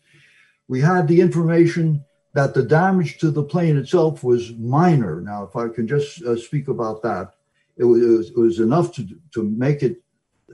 We had the information that the damage to the plane itself was minor. Now, if I can just uh, speak about that, it was, it was, it was enough to to make it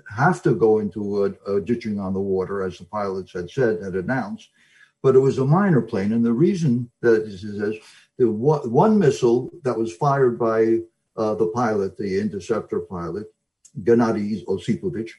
have to go into a, a ditching on the water, as the pilots had said, had announced but it was a minor plane. And the reason that is, is the one missile that was fired by uh, the pilot, the interceptor pilot, Gennady Osipovich,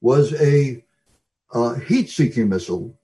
was a uh, heat-seeking missile.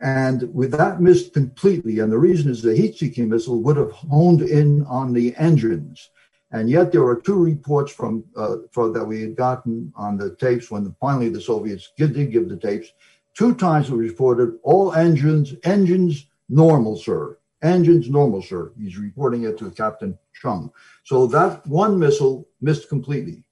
And with that missed completely, and the reason is the heat-seeking missile would have honed in on the engines. And yet there are two reports from, uh, from that we had gotten on the tapes when the, finally the Soviets did, did give the tapes. Two times it was reported all engines, engines normal, sir. Engines normal, sir. He's reporting it to Captain Chung. So that one missile missed completely.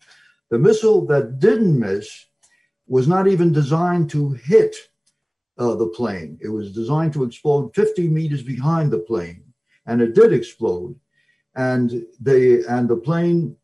The missile that didn't miss was not even designed to hit uh, the plane. It was designed to explode 50 meters behind the plane, and it did explode. And they and the plane,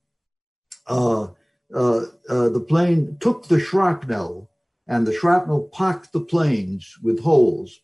uh, uh, uh, the plane took the shrapnel, and the shrapnel packed the planes with holes.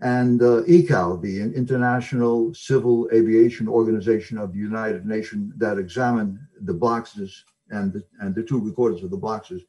And uh, ICAO, the International Civil Aviation Organization of the United Nations, that examined the boxes and the, and the two recorders of the boxes,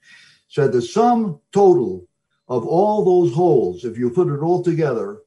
said the sum total of all those holes, if you put it all together,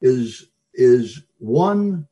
is is one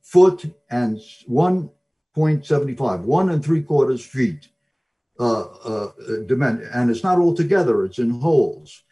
foot and 1.75, one and three quarters feet uh, uh, dimension, and it's not all together; it's in holes.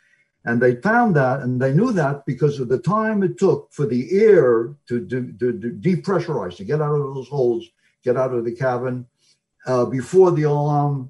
And they found that, and they knew that because of the time it took for the air to, to, depressurize, to get out of those holes, get out of the cabin, uh, before the alarm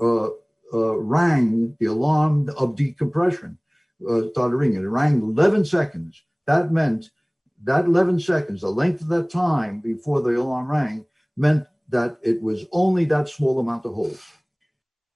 uh, uh, rang, the alarm of decompression uh, started ringing. It rang 11 seconds. That meant that 11 seconds, the length of that time before the alarm rang, meant that it was only that small amount of holes.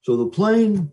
So the plane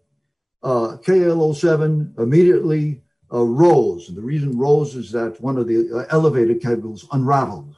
uh, KL07 immediately uh, rose. And the reason rose is that one of the uh, elevator cables unraveled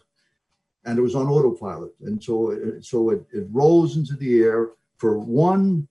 and it was on autopilot. And so it, so it, it rose into the air for one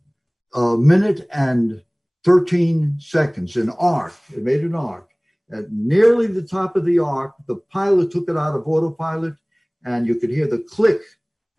uh, minute and 13 seconds, an arc. It made an arc. At nearly the top of the arc, the pilot took it out of autopilot, and you could hear the click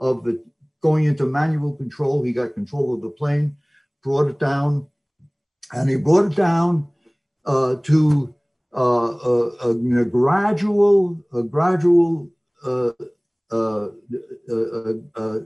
of it going into manual control. He got control of the plane, brought it down, and he brought it down uh, to uh, a, a, gradual, a gradual uh, uh, uh,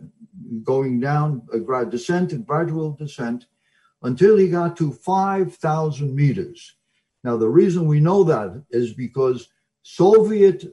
going down a grad descent, a gradual descent, until he got to 5,000 meters. Now, the reason we know that is because Soviet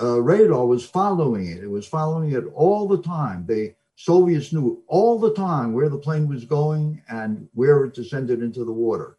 uh, radar was following it. It was following it all the time. They Soviets knew all the time where the plane was going and where it descended into the water,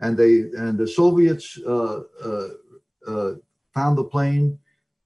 and they and the Soviets uh, uh, uh found the plane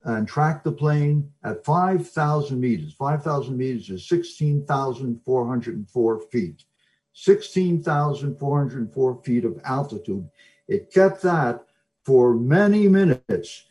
and tracked the plane at 5,000 meters. 5,000 meters is 16,404 feet. 16,404 feet of altitude. It kept that for many minutes.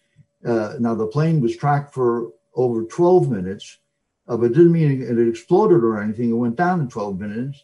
Uh, now, the plane was tracked for over 12 minutes, but it didn't mean it, it, exploded or anything. It went down in 12 minutes.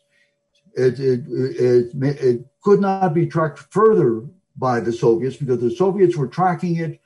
It, it, it, it could not be tracked further by the Soviets because the Soviets were tracking it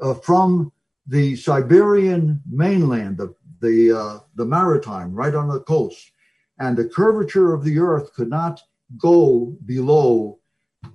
uh, from the Siberian mainland, the the uh, the maritime, right on the coast, and the curvature of the Earth could not go below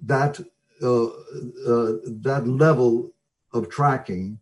that uh, uh, that level of tracking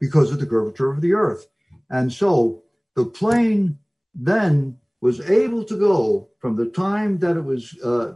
because of the curvature of the Earth, and so the plane then was able to go from the time that it was uh,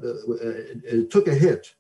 it took a hit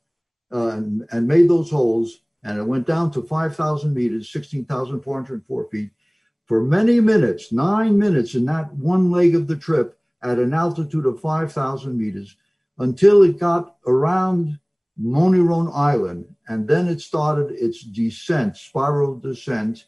uh, and, and made those holes and it went down to 5,000 meters, 16,404 feet, for many minutes, nine minutes in that one leg of the trip at an altitude of 5,000 meters until it got around Moneron Island. And then it started its descent, spiral descent.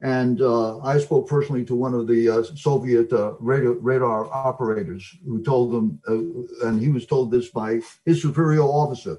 And uh, I spoke personally to one of the uh, Soviet uh, radar, radar, operators who told them, uh, and he was told this by his superior officer,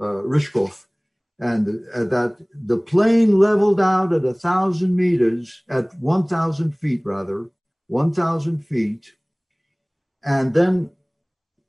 uh, Ryzhkov, and uh, that the plane leveled out at a thousand meters, at 1,000 feet rather, 1,000 feet, and then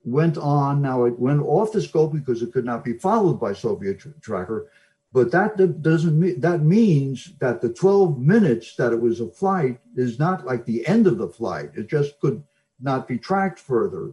went on. Now it went off the scope because it could not be followed by Soviet tra- tracker, but that doesn't mean that means that the 12 minutes that it was a flight is not like the end of the flight. It just could not be tracked further.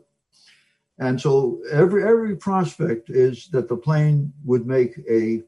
And so every every prospect is that the plane would make a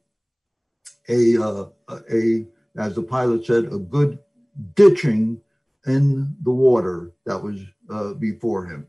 a uh, a as the pilot said a good ditching in the water that was uh, before him.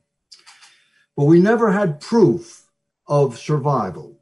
But we never had proof of survival.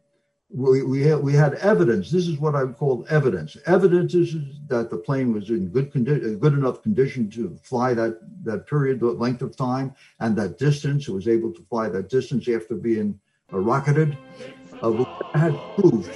We we had, evidence. This is what I would call evidence. Evidence is that the plane was in good condition, good enough condition to fly that that period, the length of time, and that distance. It was able to fly that distance after being rocketed. Uh, had proof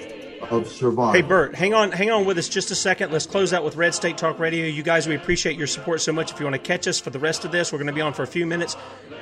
of survival. Hey Bert, hang on, hang on with us just a second. Let's close out with Red State Talk Radio. You guys, we appreciate your support so much. If you want to catch us for the rest of this, we're going to be on for a few minutes.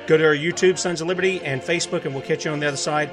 Go to our YouTube, Sons of Liberty, and Facebook, and we'll catch you on the other side.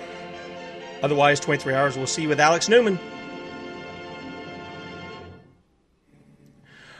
Otherwise, 23 hours. We'll see you with Alex Newman.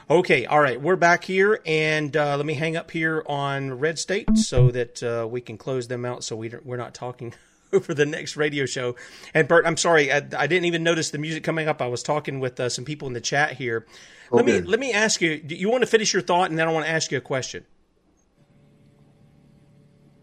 Okay, all right, we're back here, and uh, let me hang up here on Red State so that uh, we can close them out, so we we're not talking over the next radio show. And Bert, I'm sorry, I, I, didn't even notice the music coming up. I was talking with uh, some people in the chat here. Let okay. me let me ask you. Do you want to finish your thought, and then I want to ask you a question.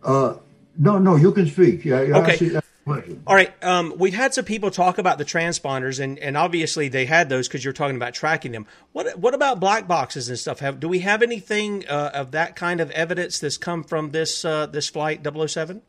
Uh, no, no, you can speak. Yeah, okay. All right. Um, we've had some people talk about the transponders, and, and obviously they had those because you're talking about tracking them. What what about black boxes and stuff? Have do we have anything uh, of that kind of evidence that's come from this uh, this flight 007?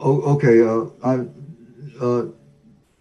Oh, okay. Uh, I, uh,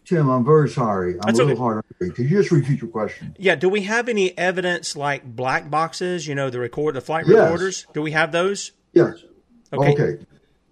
Tim, I'm very sorry. I'm That's a little okay. hard. Could you just repeat your question? Yeah. Do we have any evidence like black boxes? You know, the record, the flight yes. recorders. Do we have those? Yes. Okay. okay.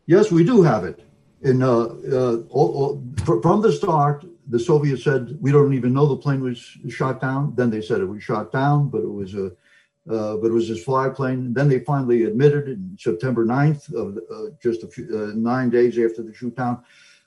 Yes, we do have it. In uh, uh, all, all, from the start, the Soviets said we don't even know the plane was shot down. Then they said it was shot down, but it was a uh, but it was his fly plane. Then they finally admitted in September 9th, of uh, just a few, uh, nine days after the shoot down.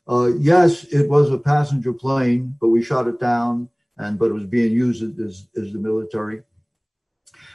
Uh, yes, it was a passenger plane, but we shot it down, and but it was being used as, as the military.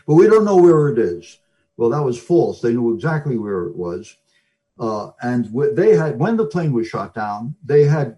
But we don't know where it is. Well, that was false. They knew exactly where it was. Uh, and they had, when the plane was shot down, they had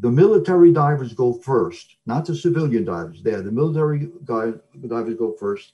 the military divers go first, not the civilian divers. They had the military guy, divers go first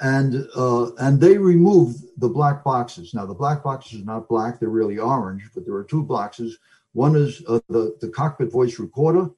and uh, and they removed the black boxes. Now the black boxes are not black; they're really orange. But there are two boxes. One is uh, the the cockpit voice recorder,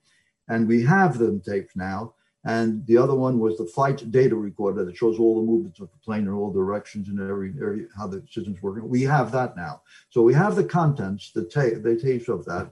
and we have them taped now. And the other one was the flight data recorder that shows all the movements of the plane in all directions and every, every how the system's working. We have that now. So we have the contents, the tape, the tapes of that.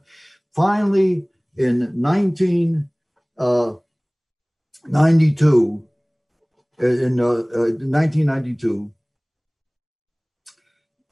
Finally, in 1992, uh, in uh, uh, 1992,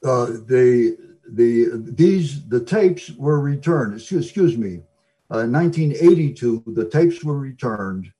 uh, the the these the tapes were returned. Excuse, excuse me, 1982, the tapes were returned,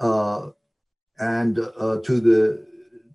and to the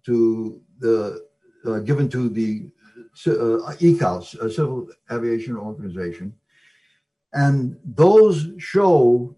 to the given to the uh, ECALS, a Civil Aviation Organization, and those show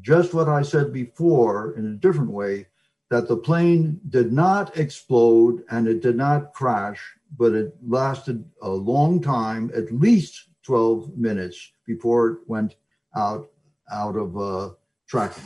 just what I said before in a different way that the plane did not explode and it did not crash, but it lasted a long time, at least 12 minutes before it went out out of uh, tracking.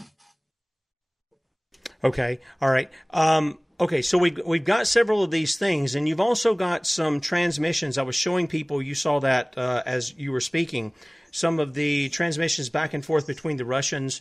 Okay, all right. Um, okay, so we've we've got several of these things, and you've also got some transmissions. I was showing people. You saw that uh, as you were speaking. Some of the transmissions back and forth between the Russians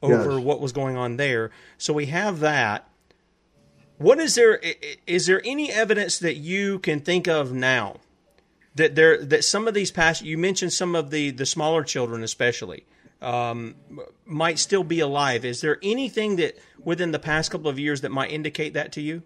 over yes. what was going on there. So we have that. What is there? Is there any evidence that you can think of now that there that some of these past you mentioned some of the the smaller children especially um, might still be alive? Is there anything that within the past couple of years that might indicate that to you?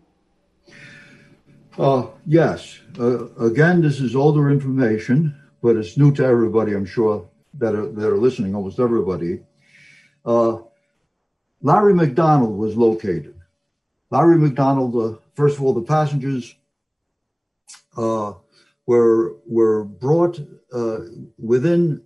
Uh, yes. Uh, again, this is older information, but it's new to everybody. I'm sure that are, that are listening, almost everybody. Uh, Larry McDonald was located. Larry McDonald, uh, first of all, the passengers uh, were were brought uh, within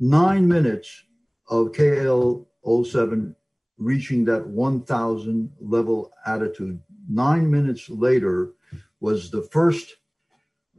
nine minutes of KL 07 reaching that 1,000 level altitude. Nine minutes later was the first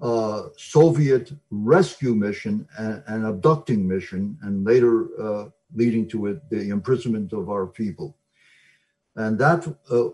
uh, Soviet rescue mission and, and, abducting mission, and later uh, leading to it, the imprisonment of our people. And that uh, uh,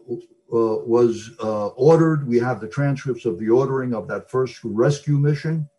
was uh, ordered. We have the transcripts of the ordering of that first rescue mission,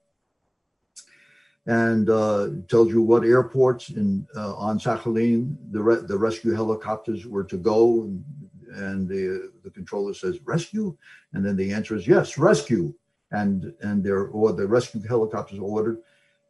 and uh, tells you what airports in uh, on Sakhalin the re- the rescue helicopters were to go, and, and the the controller says rescue, and then the answer is yes, rescue, and and there or the rescue helicopters are ordered,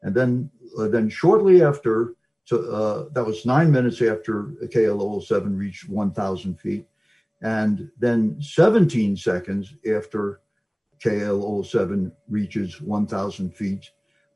and then uh, then shortly after to, uh, that was nine minutes after KLO 07 reached 1,000 feet, and then 17 seconds after KL 07 reaches 1,000 feet.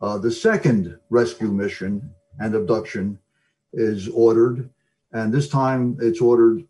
Uh, the second rescue mission and abduction is ordered, and this time it's ordered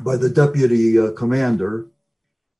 by the deputy uh, commander.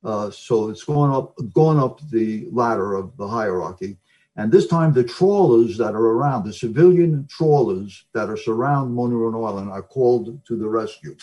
Uh, so it's going up, going up the ladder of the hierarchy. And this time, the trawlers that are around, the civilian trawlers that are surround Moneron Island, are called to the rescue.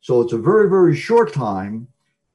So it's a very, very short time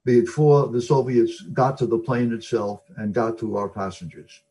before the Soviets got to the plane itself and got to our passengers.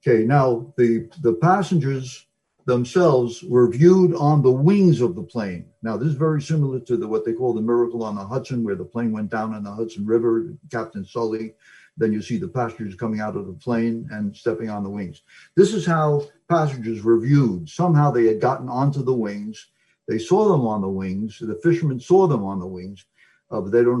Okay, now the the passengers themselves were viewed on the wings of the plane. Now, this is very similar to the, what they call the miracle on the Hudson, where the plane went down in the Hudson River, Captain Sully. Then you see the passengers coming out of the plane and stepping on the wings. This is how passengers were viewed. Somehow they had gotten onto the wings. They saw them on the wings. The fishermen saw them on the wings. Uh, but they don't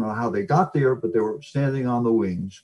know how they got there, but they were standing on the wings.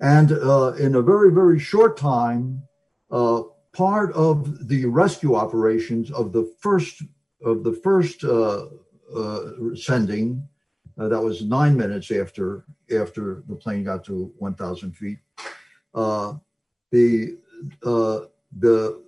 And uh, in a very, very short time, uh, part of the rescue operations of the first of the first uh, uh, sending. Uh, that was nine minutes after after the plane got to 1,000 feet. Uh, the the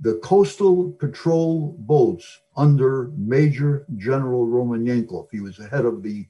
the coastal patrol boats under Major General Romanenko. He was the head of the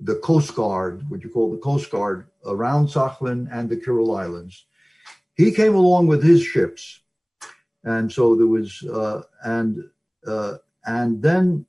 the Coast Guard, what you call the Coast Guard, around Sakhalin and the Kuril Islands. He came along with his ships and so there was uh, and uh, and then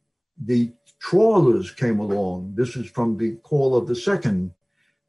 the trawlers came along. This is from the call of the second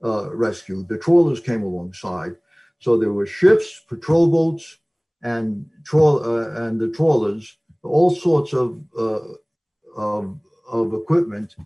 uh, rescue. The trawlers came alongside, so there were ships, patrol boats, and trawl uh, and the trawlers, all sorts of, uh, of of equipment,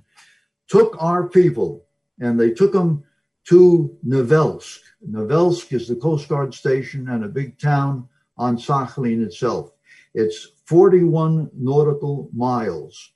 took our people and they took them to Novelsk. Novelsk is the Coast Guard station and a big town on Sakhalin itself. It's 41 nautical miles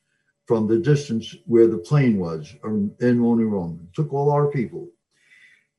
from the distance where the plane was in Moneron. It took all our people.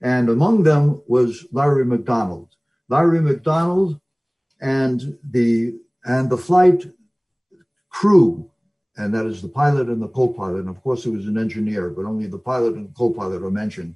And among them was Larry McDonald. Larry McDonald and the and the flight crew, and that is the pilot and the co-pilot. And of course, it was an engineer, but only the pilot and co-pilot are mentioned.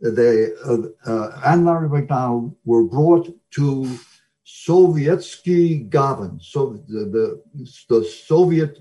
They uh, uh, and Larry McDonald were brought to Sovietsky Gavan, so the, the, the Soviet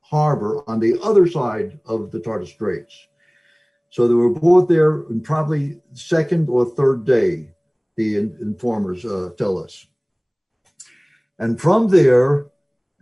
harbor on the other side of the Tatar Straits. So they were brought there in probably second or third day, the in, informers uh, tell us. And from there,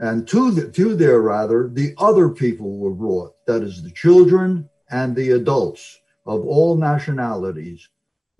and to, the, to there rather, the other people were brought, that is the children and the adults of all nationalities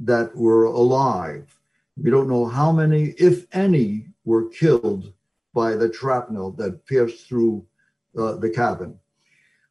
that were alive we don't know how many, if any, were killed by the shrapnel that pierced through uh, the cabin.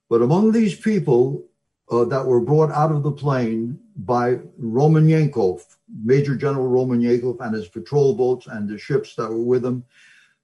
But among these people uh, that were brought out of the plane by Roman Romanenko, Major General Roman Romanenko, and his patrol boats and the ships that were with him,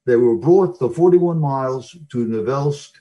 they were brought the 41 miles to Novelsk,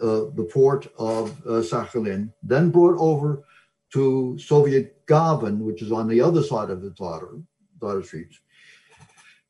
uh, the port of uh, Sakhalin, then brought over to Soviet Gavan, which is on the other side of the Tatar, Tatar Straits.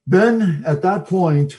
Then at that point,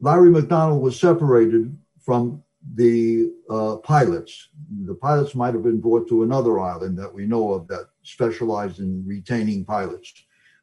Larry McDonald was separated from the uh, pilots. The pilots might have been brought to another island that we know of that specialized in retaining pilots.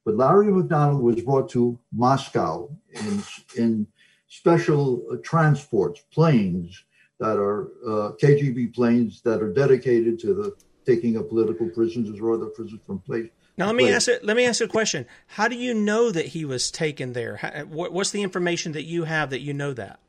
But Larry McDonald was brought to Moscow in, in special uh, transports, planes that are uh, KGB planes that are dedicated to the taking of political prisoners or other prisoners from place now let me ask it. Let me ask you a question. How do you know that he was taken there? How, what's the information that you have that you know that?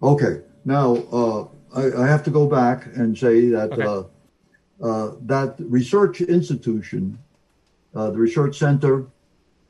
Okay. Now uh, I, I, have to go back and say that okay. uh, uh, that research institution, uh, the Research Center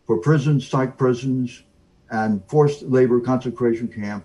for Prisons, Psych Prisons, and Forced Labor Concentration Camp,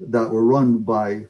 that were run by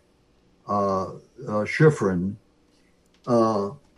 uh, uh, Shifrin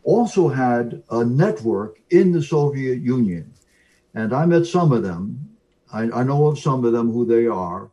also had a network in the Soviet Union. And I met some of them. I, I, know of some of them who they are.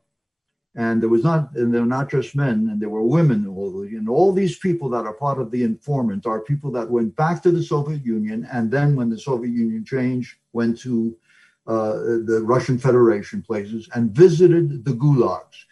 And there was not, and they're not just men, and there were women. And all these people that are part of the informant are people that went back to the Soviet Union, and then when the Soviet Union changed, went to uh, the Russian Federation places and visited the gulags.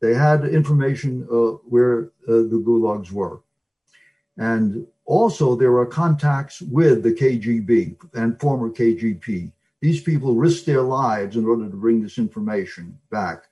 they had information uh, where uh, the gulags were. And also, there were contacts with the KGB and former KGB. These people risked their lives in order to bring this information back.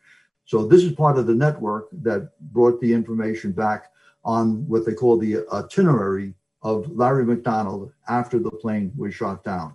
So, this is part of the network that brought the information back on what they call the itinerary of Larry McDonald after the plane was shot down.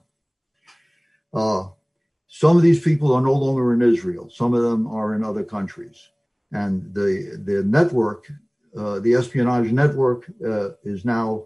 Uh, some of these people are no longer in Israel. Some of them are in other countries. And the, the network, uh, the espionage network, uh, is now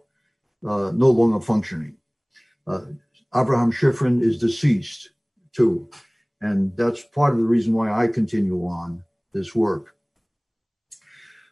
uh, no longer functioning. Uh, Abraham Shifrin is deceased too. And that's part of the reason why I continue on this work.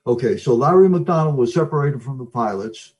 Okay, so Larry McDonald was separated from the pilots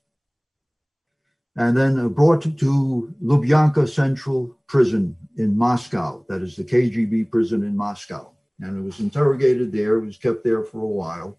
and then brought to Lubyanka Central Prison in Moscow. That is the KGB prison in Moscow. And it was interrogated there, it was kept there for a while.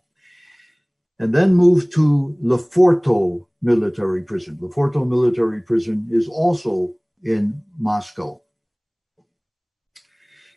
And then moved to Leforto military prison. Leforto military prison is also in Moscow.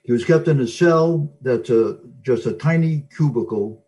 He was kept in a cell that's a, uh, just a tiny cubicle,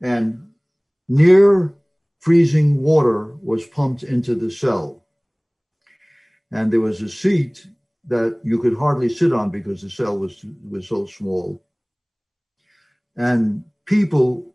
and near freezing water was pumped into the cell. And there was a seat that you could hardly sit on because the cell was, was so small. And people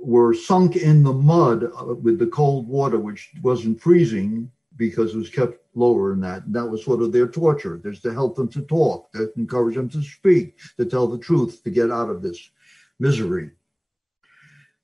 were sunk in the mud uh, with the cold water, which wasn't freezing because it was kept lower than that. And that was sort of their torture. There's to help them to talk, to encourage them to speak, to tell the truth, to get out of this misery.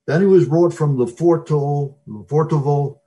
Then he was brought from the Fortovo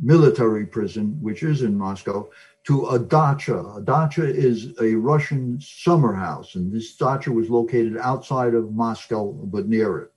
military prison, which is in Moscow, to a dacha. A dacha is a Russian summer house, and this dacha was located outside of Moscow, but near it.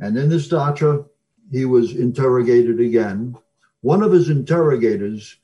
And in this dacha, he was interrogated again. One of his interrogators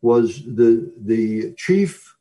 was the, the chief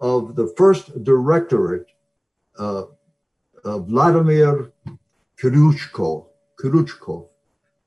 of the first directorate, uh, uh, Vladimir Kryuchkov, Kryuchkov,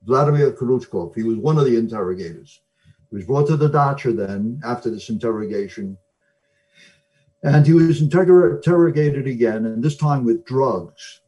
Vladimir Kryuchkov. He was one of the interrogators. He was brought to the dacha then after this interrogation. And he was interrogated again, and this time with drugs.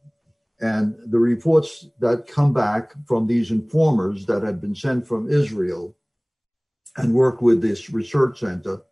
And the reports that come back from these informers that had been sent from Israel and worked with this research center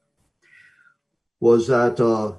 was that uh,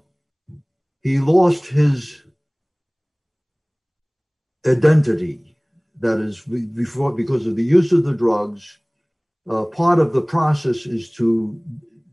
he lost his identity. That is, before because of the use of the drugs, uh, part of the process is to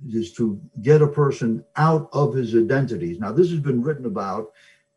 is to get a person out of his identities. Now, this has been written about,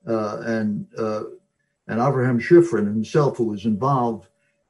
uh, and uh, and Abraham Shifrin himself, who was involved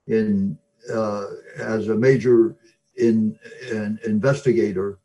in uh, as a major in, in investigator,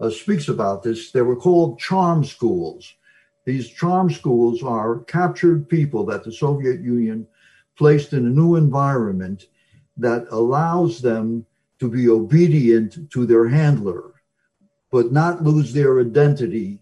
uh, speaks about this. They were called charm schools. These charm schools are captured people that the Soviet Union placed in a new environment that allows them to be obedient to their handler, but not lose their identity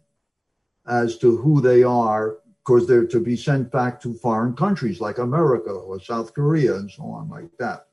as to who they are, because they're to be sent back to foreign countries like America or South Korea and so on, like that.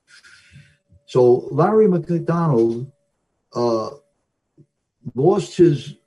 So Larry McDonald uh, lost his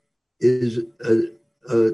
is uh, uh,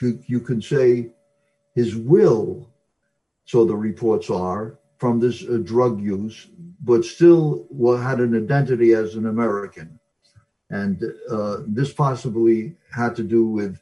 you, you can say his will, so the reports are from this uh, drug use, but still had an identity as an American, and uh, this possibly had to do with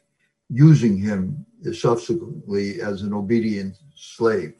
using him subsequently as an obedient slave.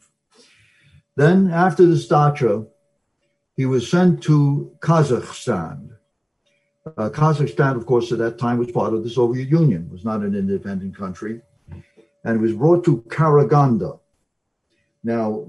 Then, after the dacha, he was sent to Kazakhstan. Uh, Kazakhstan, of course, at that time was part of the Soviet Union, was not an independent country, and was brought to Karaganda. Now,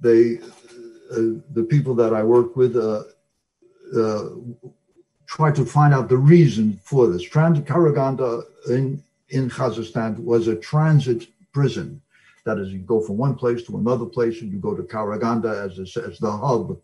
they, uh, the people that I work with, uh, uh try to find out the reason for this. Trans- Karaganda in in Kazakhstan was a transit prison. That is, you go from one place to another place, and you go to Karaganda as, a, as the hub.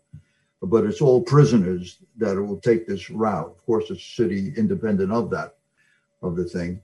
But it's all prisoners that will take this route. Of course, it's city independent of that, of the thing.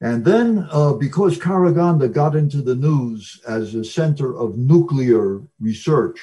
And then, uh, because Karaganda got into the news as a center of nuclear research,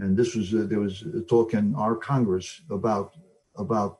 and this was uh, there was a talk in our Congress about about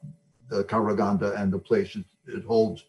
uh, Karaganda and the place it, it holds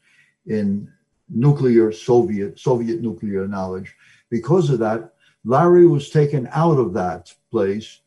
in nuclear Soviet Soviet nuclear knowledge. because of that, Larry was taken out of that place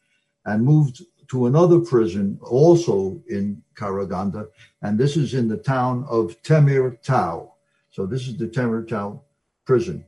and moved to another prison, also in Karaganda, and this is in the town of Temir Tau. So this is the Temir Tau prison.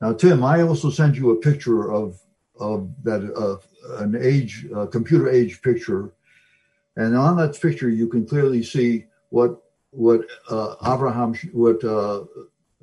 Now, Tim, I also sent you a picture of of that uh, an age uh, computer age picture, and on that picture you can clearly see what what uh, Abraham what uh,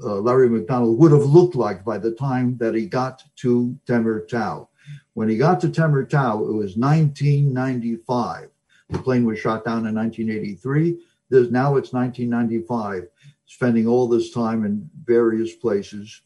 uh, Larry McDonald would have looked like by the time that he got to Temir Tau. When he got to Temir Tau, it was 1995. The plane was shot down in 1983. There's, now it's 1995. Spending all this time in various places.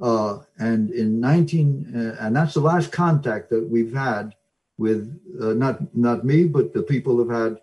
Uh, and in 19, uh, and that's the last contact that we've had with uh, not not me, but the people have had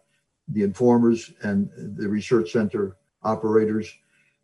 the informers and the research center operators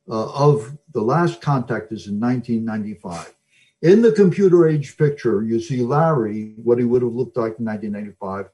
uh, of the last contact is in 1995. In the computer age picture, you see Larry, what he would have looked like in 1995,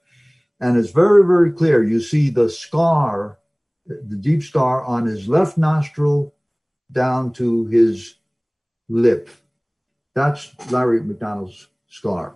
and it's very very clear. You see the scar, the deep scar on his left nostril down to his lip. That's Larry McDonald's scar.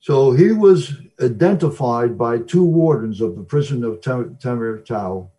So he was identified by two wardens of the prison of Temir Tau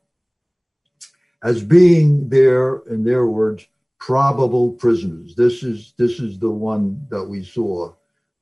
as being there, in their words, probable prisoners. This is this is the one that we saw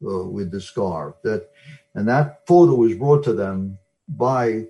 uh, with the scar. That and that photo was brought to them by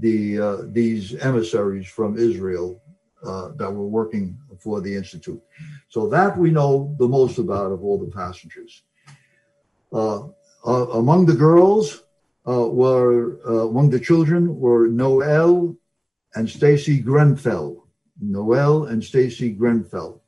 the uh, these emissaries from Israel uh, that were working for the institute. So that we know the most about of all the passengers. Uh, uh, among the girls uh, were among the children were Noelle and Stacey Grenfell. Noelle and Stacey Grenfell.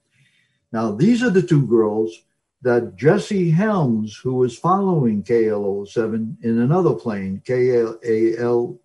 Now these are the two girls that Jesse Helms, who was following KL07 in another plane, KAL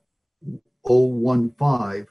015,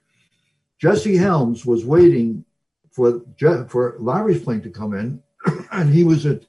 Jesse Helms was waiting for for Larry's plane to come in, and he was at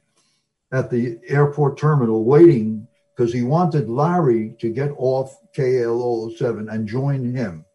at the airport terminal waiting because he wanted Larry to get off KL 07 and join him.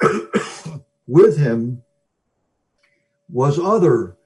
With him was other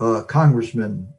uh, congressmen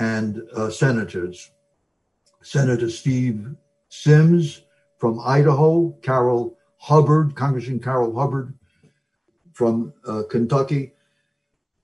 and uh, senators. Senator Steve Symms from Idaho, Carroll Hubbard, Congressman Carroll Hubbard from uh, Kentucky,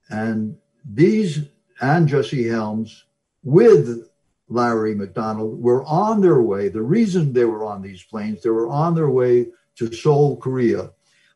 and these and Jesse Helms with Larry McDonald were on their way. The reason they were on these planes, they were on their way to Seoul, Korea,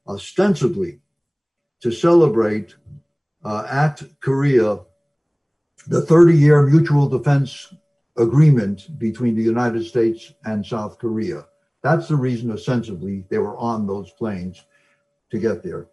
ostensibly to celebrate uh, at Korea the 30 year mutual defense agreement between the United States and South Korea. That's the reason, ostensibly, they were on those planes to get there.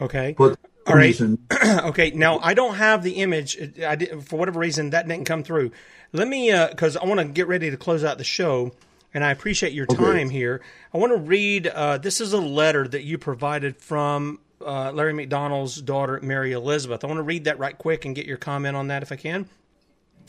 Okay. But All right. okay. Now I don't have the image. I did, for whatever reason that didn't come through. Let me, because I want to get ready to close out the show, and I appreciate your Okay. time here. I want to read. Uh, this is a letter that you provided from uh, Larry McDonald's daughter, Mary Elizabeth. I want to read that right quick and get your comment on that if I can.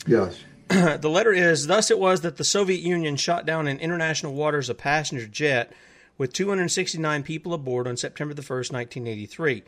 yes. the letter is Thus it was that the Soviet Union shot down in international waters a passenger jet with 269 people aboard on September the 1st, 1983.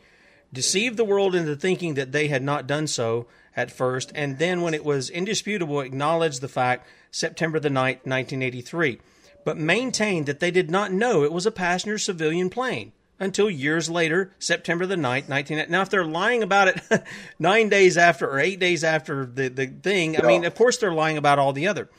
Deceived the world into thinking that they had not done so at first, and then, when it was indisputable, acknowledged the fact September the 9th, 1983, but maintained that they did not know it was a passenger civilian plane until years later, September the 9th, 19... Now, if they're lying about it nine days after or eight days after the, the thing, I mean, of course they're lying about all the other.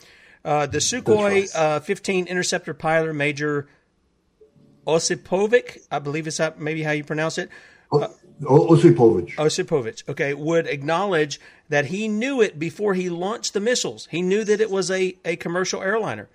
Uh, the Sukhoi uh, 15 interceptor pilot, Major Osipovic, I believe it's that maybe how you pronounce it. O- Osipovich. Osipovich, okay, would acknowledge that he knew it before he launched the missiles. He knew that it was a, a commercial airliner.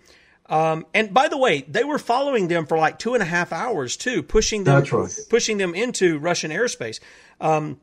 Um, and by the way, they were following them for like two and a half hours too, pushing them right. pushing them into Russian airspace. Um,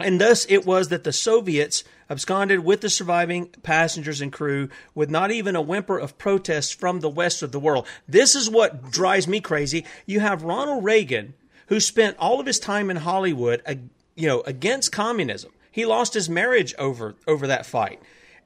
and thus it was that the Soviets absconded with the surviving passengers and crew with not even a whimper of protest from the west of the world. This is what drives me crazy. You have Ronald Reagan, who spent all of his time in Hollywood, uh, you know, against communism. He lost his marriage over over that fight.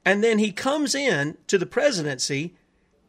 And then he comes in to the presidency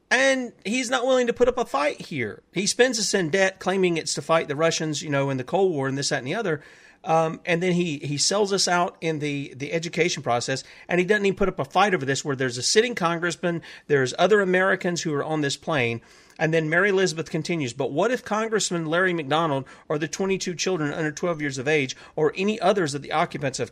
and he's not willing to put up a fight here. He spends us in debt, claiming it's to fight the Russians, you know, in the Cold War and this, that, and the other. Um, and then he he sells us out in the the education process, and he doesn't even put up a fight over this. Where there's a sitting congressman, there's other Americans who are on this plane, and then Mary Elizabeth continues. But what if Congressman Larry McDonald or the 22 children under 12 years of age, or any others of the occupants of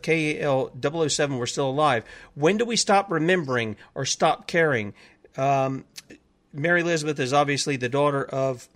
KAL 007 were still alive? When do we stop remembering or stop caring? Um, Mary Elizabeth is obviously the daughter of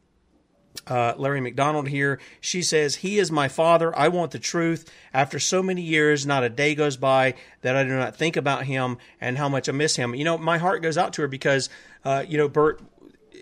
uh, Larry McDonald here. She says, He is my father. I want the truth. After so many years, not a day goes by that I do not think about him and how much I miss him. You know, my heart goes out to her because, uh, you know, Bert,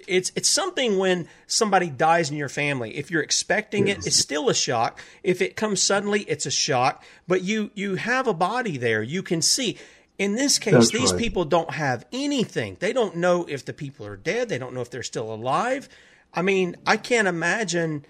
it's it's something when somebody dies in your family. If you're expecting it, it's still a shock. If it comes suddenly, it's a shock. But you you have a body there. You can see. In this case, That's these right. people don't have anything. They don't know if the people are dead. They don't know if they're still alive. I mean, I can't imagine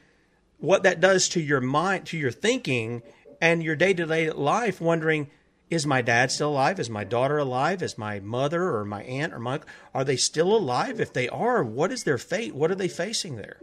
what that does to your mind, to your thinking, and your day to day life, wondering, is my dad still alive? Is my daughter alive? Is my mother or my aunt or my are they still alive? If they are, what is their fate? What are they facing there?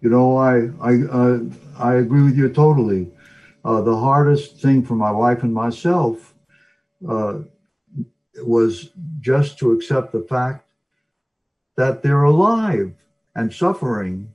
You know, I I uh, I agree with you totally. Uh, the hardest thing for my wife and myself uh, was just to accept the fact that they're alive and suffering.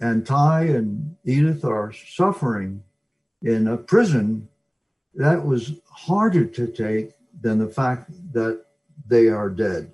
And Ty and Edith are suffering in a prison. That was harder to take than the fact that they are dead.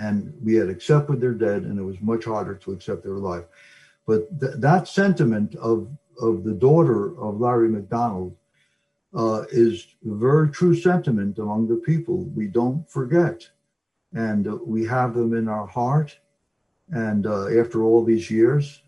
And we had accepted they're dead, and it was much harder to accept they're alive. But th- that sentiment of, of the daughter of Larry McDonald uh, is a very true sentiment among the people. We don't forget and uh, we have them in our heart. And uh, after all these years,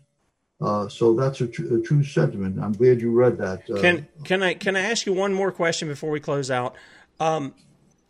uh, so that's a, tr- a, true sentiment. I'm glad you read that. Uh, can can I can I ask you one more question before we close out? Um,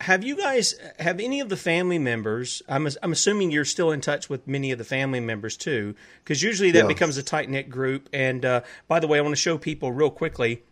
have you guys have any of the family members? I'm I'm assuming you're still in touch with many of the family members too, because usually that yeah. becomes a tight knit group. And uh, by the way, I want to show people real quickly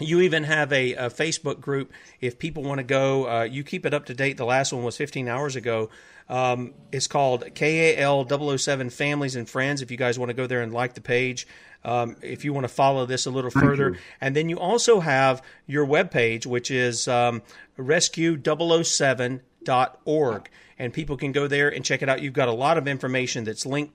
you even have a, a, Facebook group. If people want to go, uh, you keep it up to date. The last one was 15 hours ago. Um, it's called KAL 007 Families and Friends. If you guys want to go there and like the page, um, if you want to follow this a little further. And then you also have your webpage, which is um, rescue007.org. And people can go there and check it out. You've got a lot of information that's linked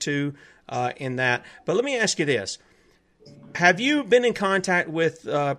to uh, in that. But let me ask you this. Have you been in contact with uh,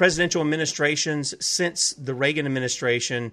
presidential administrations since the Reagan administration.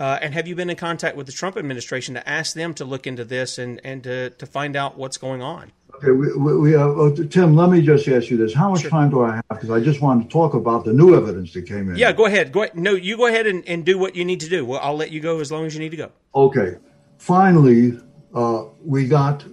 Uh, and have you been in contact with the Trump administration to ask them to look into this and, and to, to find out what's going on? Okay, we, we, uh, uh, Tim, let me just ask you this. How much sure. time do I have? Because I just want to talk about the new evidence that came in. Yeah, go ahead. Go ahead. No, you go ahead and, and do what you need to do. Well, I'll let you go as long as you need to go. Okay. Finally, uh, we got,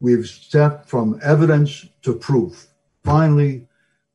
we've stepped from evidence to proof. Finally,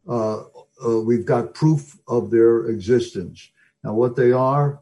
uh, uh, we've got proof of their existence. Now, what they are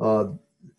uh,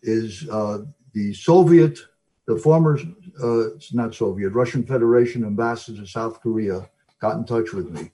is uh, the Soviet, the former, uh, not Soviet, Russian Federation ambassador to South Korea got in touch with me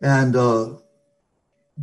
and uh,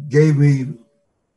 gave me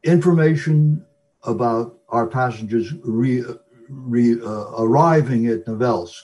information about our passengers re, re, uh, arriving at Novelsk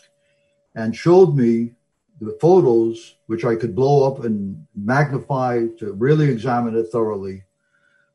and showed me the photos, which I could blow up and magnify to really examine it thoroughly,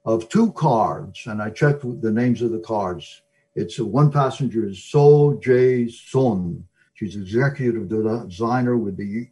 of two cards, and I checked the names of the cards. It's a, one passenger is So Jae Sun. She's executive designer with the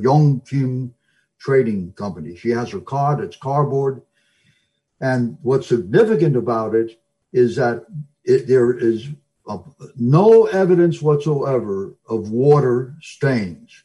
Young Kim Trading Company. She has her card. It's cardboard, and what's significant about it is that it, there is no evidence whatsoever of water stains.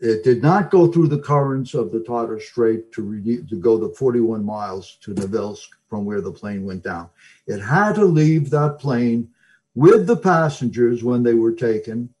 It did not go through the currents of the Tatar Strait to go the 41 miles to Novelsk from where the plane went down. It had to leave that plane with the passengers when they were taken,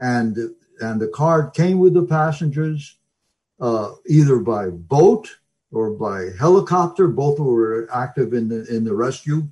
and and the card came with the passengers uh, either by boat or by helicopter. Both were active in the in the rescue.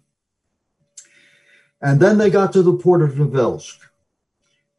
And then they got to the port of Novelsk.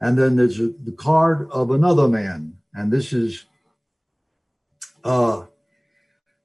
And then there's a, the card of another man. And this is, uh,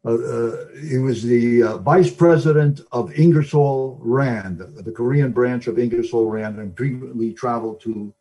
uh, uh, he was the uh, vice president of Ingersoll Rand, the Korean branch of Ingersoll Rand, and frequently traveled to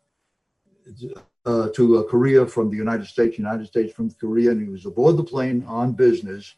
uh, to uh, Korea from the United States, United States from Korea, and he was aboard the plane on business.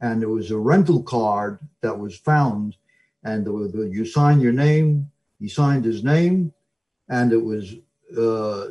And there was a rental card that was found, and the, the, you sign your name. He signed his name, and it was uh,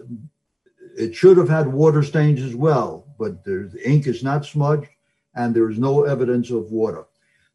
it should have had water stains as well, but the ink is not smudged, and there is no evidence of water.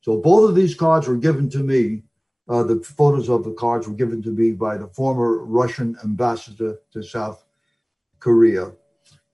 So both of these cards were given to me. Uh, the photos of the cards were given to me by the former Russian ambassador to South Korea.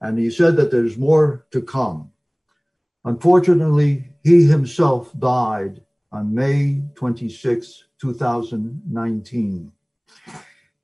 And he said that there's more to come. Unfortunately, he himself died on May 26, 2019.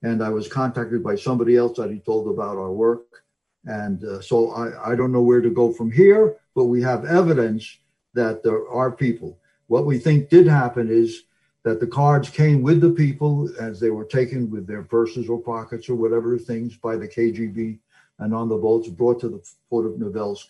And I was contacted by somebody else that he told about our work. And uh, so I, I don't know where to go from here, but we have evidence that there are people. What we think did happen is that the cards came with the people as they were taken with their purses or pockets or whatever things by the KGB and on the boats brought to the port of Novelsk.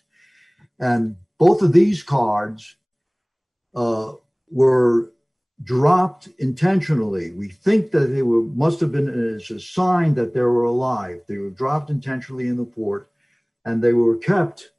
And both of these cards uh, were dropped intentionally. We think that they were must have been as a sign that they were alive. They were dropped intentionally in the port, and they were kept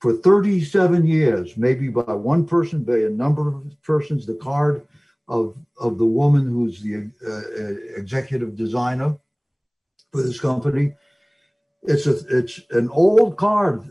for 37 years, maybe by one person, by a number of persons. The card of of the woman who's the uh, executive designer for this company it's a it's an old card.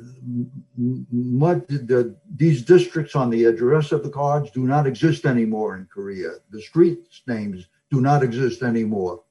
The, these districts on the address of the cards do not exist anymore in Korea. The street names do not exist anymore,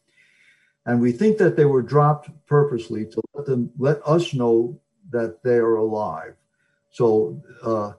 and we think that they were dropped purposely to let them let us know that they are alive. So. Uh,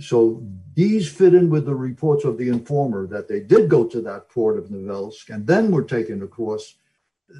so these fit in with the reports of the informer that they did go to that port of Novelsk and then were taken across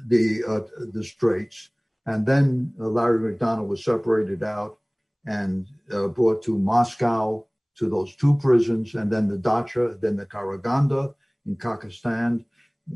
the uh, the straits and then uh, Larry McDonald was separated out and uh, brought to Moscow to those two prisons, and then the Dacha, then the Karaganda in Kazakhstan,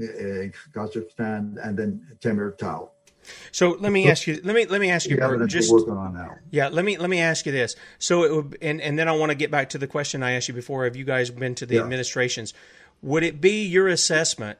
uh, Kazakhstan, and then Temirtau. So let me ask you. Let me let me ask you. Just working on now. Yeah. Let me let me ask you this. So it would, and and then I want to get back to the question I asked you before. Have you guys been to the yeah. administrations? Would it be your assessment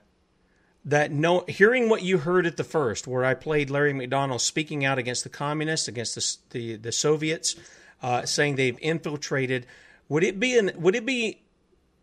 that no hearing what you heard at the first, where I played Larry McDonald speaking out against the communists, against the the, the Soviets, uh, saying they've infiltrated. Would it be an would it be?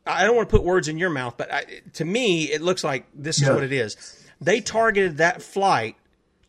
I don't want to put words in your mouth, but I, to me, it looks like this is what it is. They targeted that flight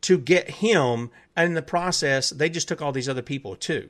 to get him, and in the process, they just took all these other people too.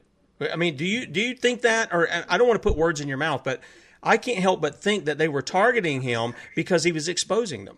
I mean, do you do you think that, or I don't want to put words in your mouth, but I can't help but think that they were targeting him because he was exposing them.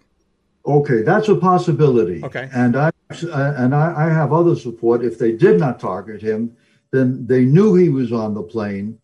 Okay, that's a possibility. Okay. And I and I, I, have other support. If they did not target him, then they knew he was on the plane.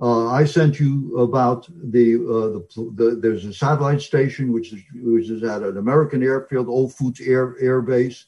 Uh, I sent you about the, uh, the, the there's a satellite station which is which is at an American airfield, Offutt Air Air Base,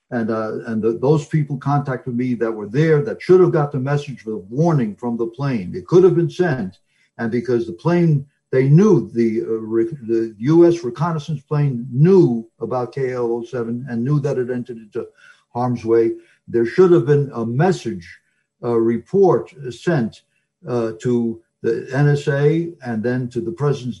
and uh, and the, those people contacted me that were there that should have got the message with a warning from the plane. It could have been sent, and because the plane they knew the, uh, the U.S. reconnaissance plane knew about KL-07 and knew that it entered into harm's way. There should have been a message, a report sent uh, to the NSA and then to the president's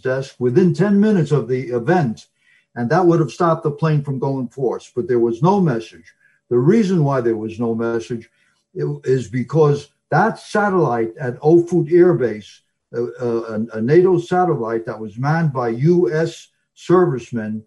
desk within 10 minutes of the event, and that would have stopped the plane from going forth. But there was no message. The reason why there was no message is because that satellite at Offutt Air Base a, a, NATO satellite that was manned by U.S. servicemen.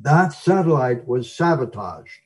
That satellite was sabotaged,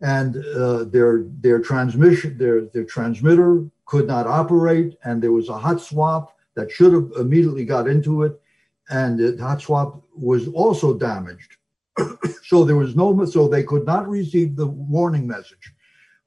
and uh, their their transmission their their transmitter could not operate, and there was a hot swap that should have immediately got into it, and the hot swap was also damaged. so there was no so they could not receive the warning message.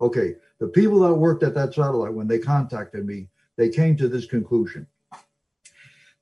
Okay, the people that worked at that satellite when they contacted me they came to this conclusion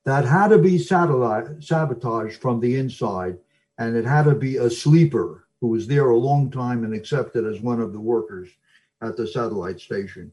that had to be sabotaged from the inside, and it had to be a sleeper who was there a long time and accepted as one of the workers at the satellite station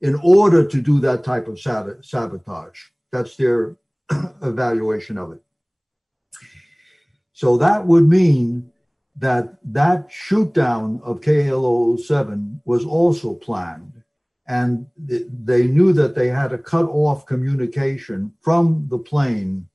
in order to do that type of sabotage. That's their evaluation of it. So that would mean that that shoot down of KL07 was also planned and they knew that they had to cut off communication from the plane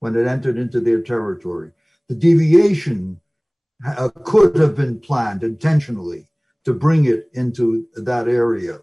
when it entered into their territory. The deviation uh, could have been planned intentionally to bring it into that area.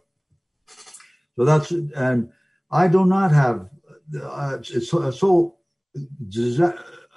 So that's and I do not have. Uh, it's, it's so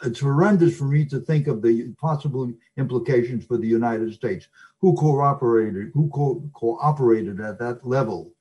it's horrendous for me to think of the possible implications for the United States, who cooperated, who co- cooperated at that level,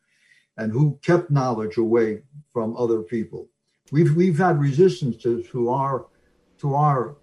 and who kept knowledge away from other people. We've we've had resistance to, to our to our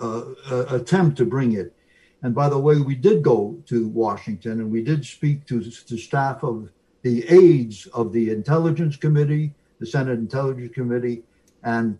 uh, uh, attempt to bring it. And by the way, we did go to Washington and we did speak to the staff of the aides of the Intelligence Committee, the Senate Intelligence Committee, and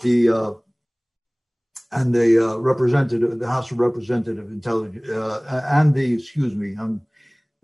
the uh, and the uh, representative, the House of Representative Intelligence, uh, and the excuse me, um,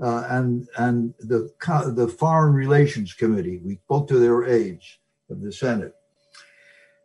uh, and and the the Foreign Relations Committee. We spoke to their aides of the Senate,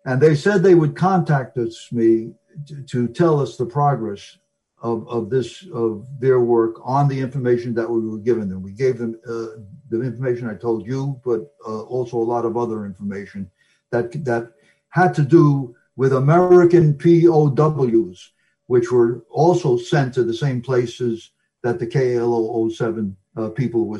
and they said they would contact us me to, to tell us the progress of, of this of their work on the information that we were given them. We gave them uh, the information I told you, but uh, also a lot of other information that that had to do with American POWs, which were also sent to the same places that the KALO 07 uh, people were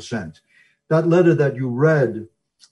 sent. That letter that you read,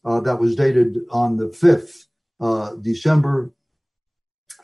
uh, that was dated on the 5th, uh, December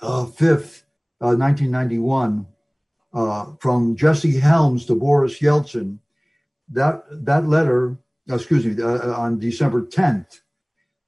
5th, uh, 1991, uh, from Jesse Helms to Boris Yeltsin, that that letter, excuse me, uh, on December 10th,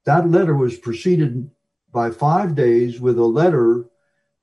that letter was preceded by five days with a letter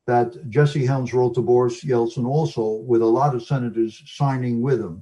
that Jesse Helms wrote to Boris Yeltsin also, with a lot of senators signing with him.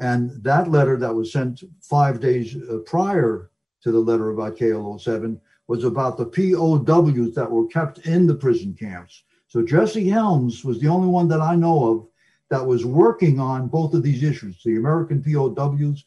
And that letter that was sent five days uh, prior to the letter about KALO 07 was about the POWs that were kept in the prison camps. So Jesse Helms was the only one that I know of that was working on both of these issues the American POWs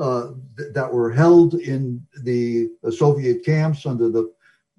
uh, th- that were held in the uh, Soviet camps under the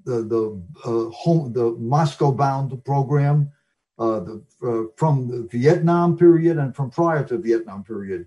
the the, uh, home, the Moscow bound program uh, the, uh, from the Vietnam period and from prior to Vietnam period.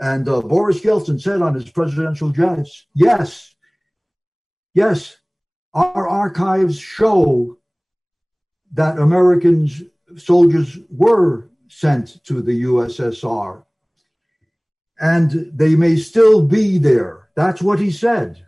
And uh, Boris Yeltsin said on his presidential address, yes, yes, our archives show that Americans, soldiers were sent to the USSR. And they may still be there. That's what he said.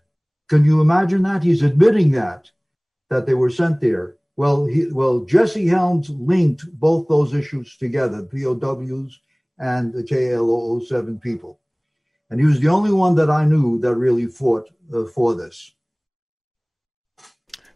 Can you imagine that? He's admitting that, that they were sent there. Well, he, well, Jesse Helms linked both those issues together, POWs and the KALO 07 people. And he was the only one that I knew that really fought uh, for this.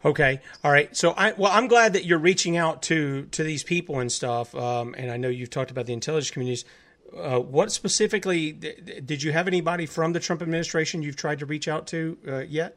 Okay. All right. So I well, I'm glad that you're reaching out to to these people and stuff. Um, and I know you've talked about the intelligence communities. Uh, what specifically did you have anybody from the Trump administration you've tried to reach out to uh, yet?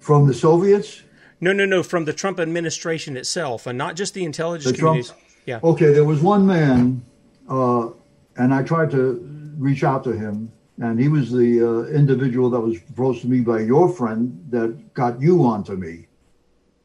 From the Soviets? No, no, no. From the Trump administration itself, and not just the intelligence the communities. Trump, yeah. Okay. There was one man, uh, and I tried to reach out to him and he was the uh, individual that was proposed to me by your friend that got you onto me.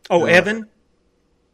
Oh, uh, Evan.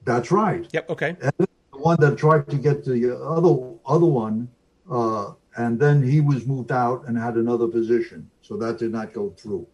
That's right. Yep. Okay. Evan, the one that tried to get the other other one, uh, and then he was moved out and had another position, so that did not go through.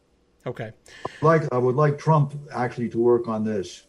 Okay. Like I would like Trump actually to work on this.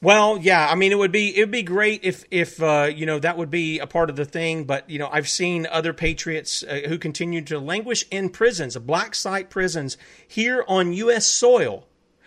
Well, yeah, I mean, it would be it would be great if if uh, you know that would be a part of the thing. But you know, I've seen other patriots uh, who continue to languish in prisons, black site prisons here on U.S. soil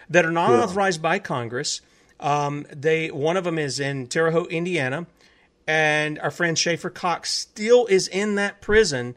that are not yeah. authorized by Congress. Um, they one of them is in Terre Haute, Indiana, and our friend Schaeffer Cox still is in that prison,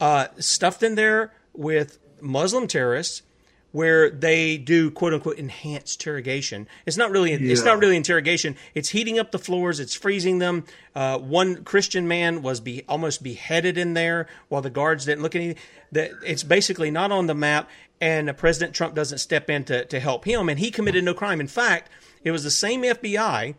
uh, stuffed in there with Muslim terrorists where they do quote unquote enhanced interrogation. It's not really yeah. it's not really interrogation. It's heating up the floors. It's freezing them. Uh, one Christian man was be almost beheaded in there while the guards didn't look at anything. That it's basically not on the map, and President Trump doesn't step in to, to help him, and he committed no crime. In fact, it was the same FBI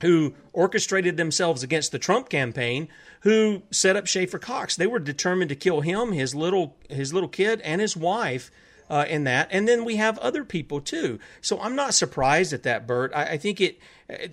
who orchestrated themselves against the Trump campaign who set up Schaeffer Cox. They were determined to kill him, his little his little kid, and his wife uh, in that. And then we have other people too. So I'm not surprised at that, Bert. I, I think it,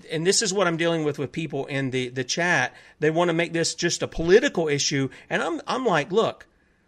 and this is what I'm dealing with with people in the, the chat. They want to make this just a political issue. And I'm, I'm like, look,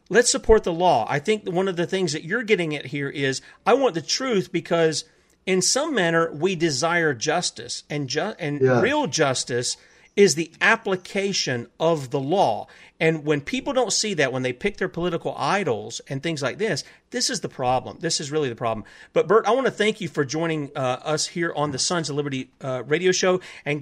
let's support the law. I think one of the things that you're getting at here is I want the truth because in some manner we desire justice and ju- and real justice is the application of the law. And when people don't see that, when they pick their political idols and things like this, this is the problem. This is really the problem. But Bert, I want to thank you for joining uh, us here on the Sons of Liberty uh, radio show. And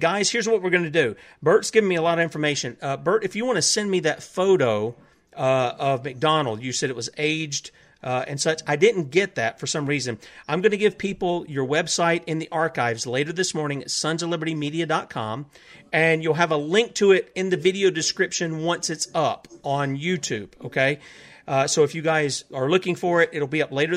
guys, here's what we're going to do. Bert's given me a lot of information. Uh, Bert, if you want to send me that photo uh, of McDonald, you said it was aged uh, and such. I didn't get that for some reason. I'm going to give people your website in the archives later this morning at sonsoflibertymedia.com, and you'll have a link to it in the video description once it's up on YouTube. Okay. Uh, so if you guys are looking for it, it'll be up later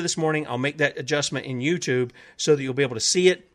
this morning. I'll make that adjustment in YouTube so that you'll be able to see it.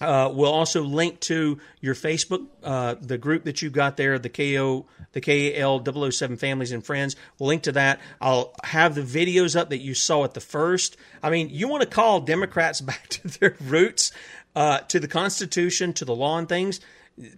Uh, we'll also link to your Facebook, uh, the group that you got there, the KO, the KAL 007 Families and Friends. We'll link to that. I'll have the videos up that you saw at the first. I mean, you want to call Democrats back to their roots, uh, to the Constitution, to the law and things.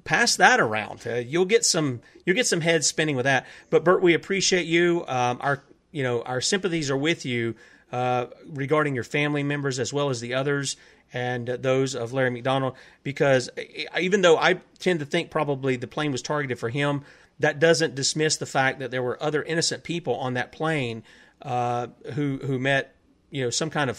Pass that around. Uh, you'll get some. You'll get some heads spinning with that. But Bert, we appreciate you. Um, our, you know, our sympathies are with you uh, regarding your family members as well as the others and those of Larry McDonald because even though I tend to think probably the plane was targeted for him, that doesn't dismiss the fact that there were other innocent people on that plane uh, who who met you know some kind of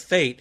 fate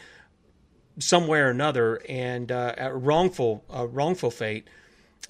somewhere or another and uh, a wrongful wrongful fate.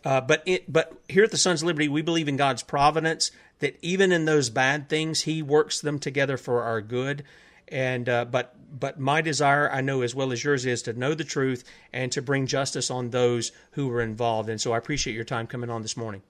Uh, but it, but here at the Sons of Liberty, we believe in God's providence that even in those bad things, He works them together for our good. And uh, but but my desire, I know as well as yours is to know the truth and to bring justice on those who were involved. And so I appreciate your time coming on this morning.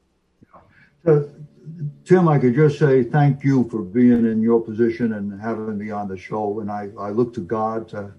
Tim, I could just say thank you for being in your position and having me on the show. And I, I look to God to,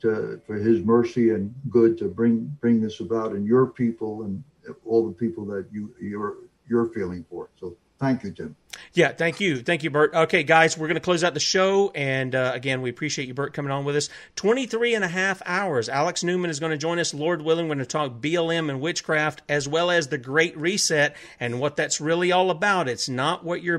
to for His mercy and good to bring bring this about in your people and all the people that you you're you're feeling for. So Thank you, Tim. Yeah, thank you. Thank you, Bert. Okay, guys, we're going to close out the show. And uh, again, we appreciate you, Bert, coming on with us. 23 and a half hours. Alex Newman is going to join us. Lord willing, we're going to talk BLM and witchcraft as well as the Great Reset and what that's really all about. It's not what you're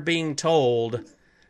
being told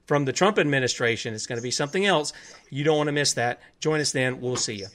from the Trump administration, it's going to be something else. You don't want to miss that. Join us then. We'll see you.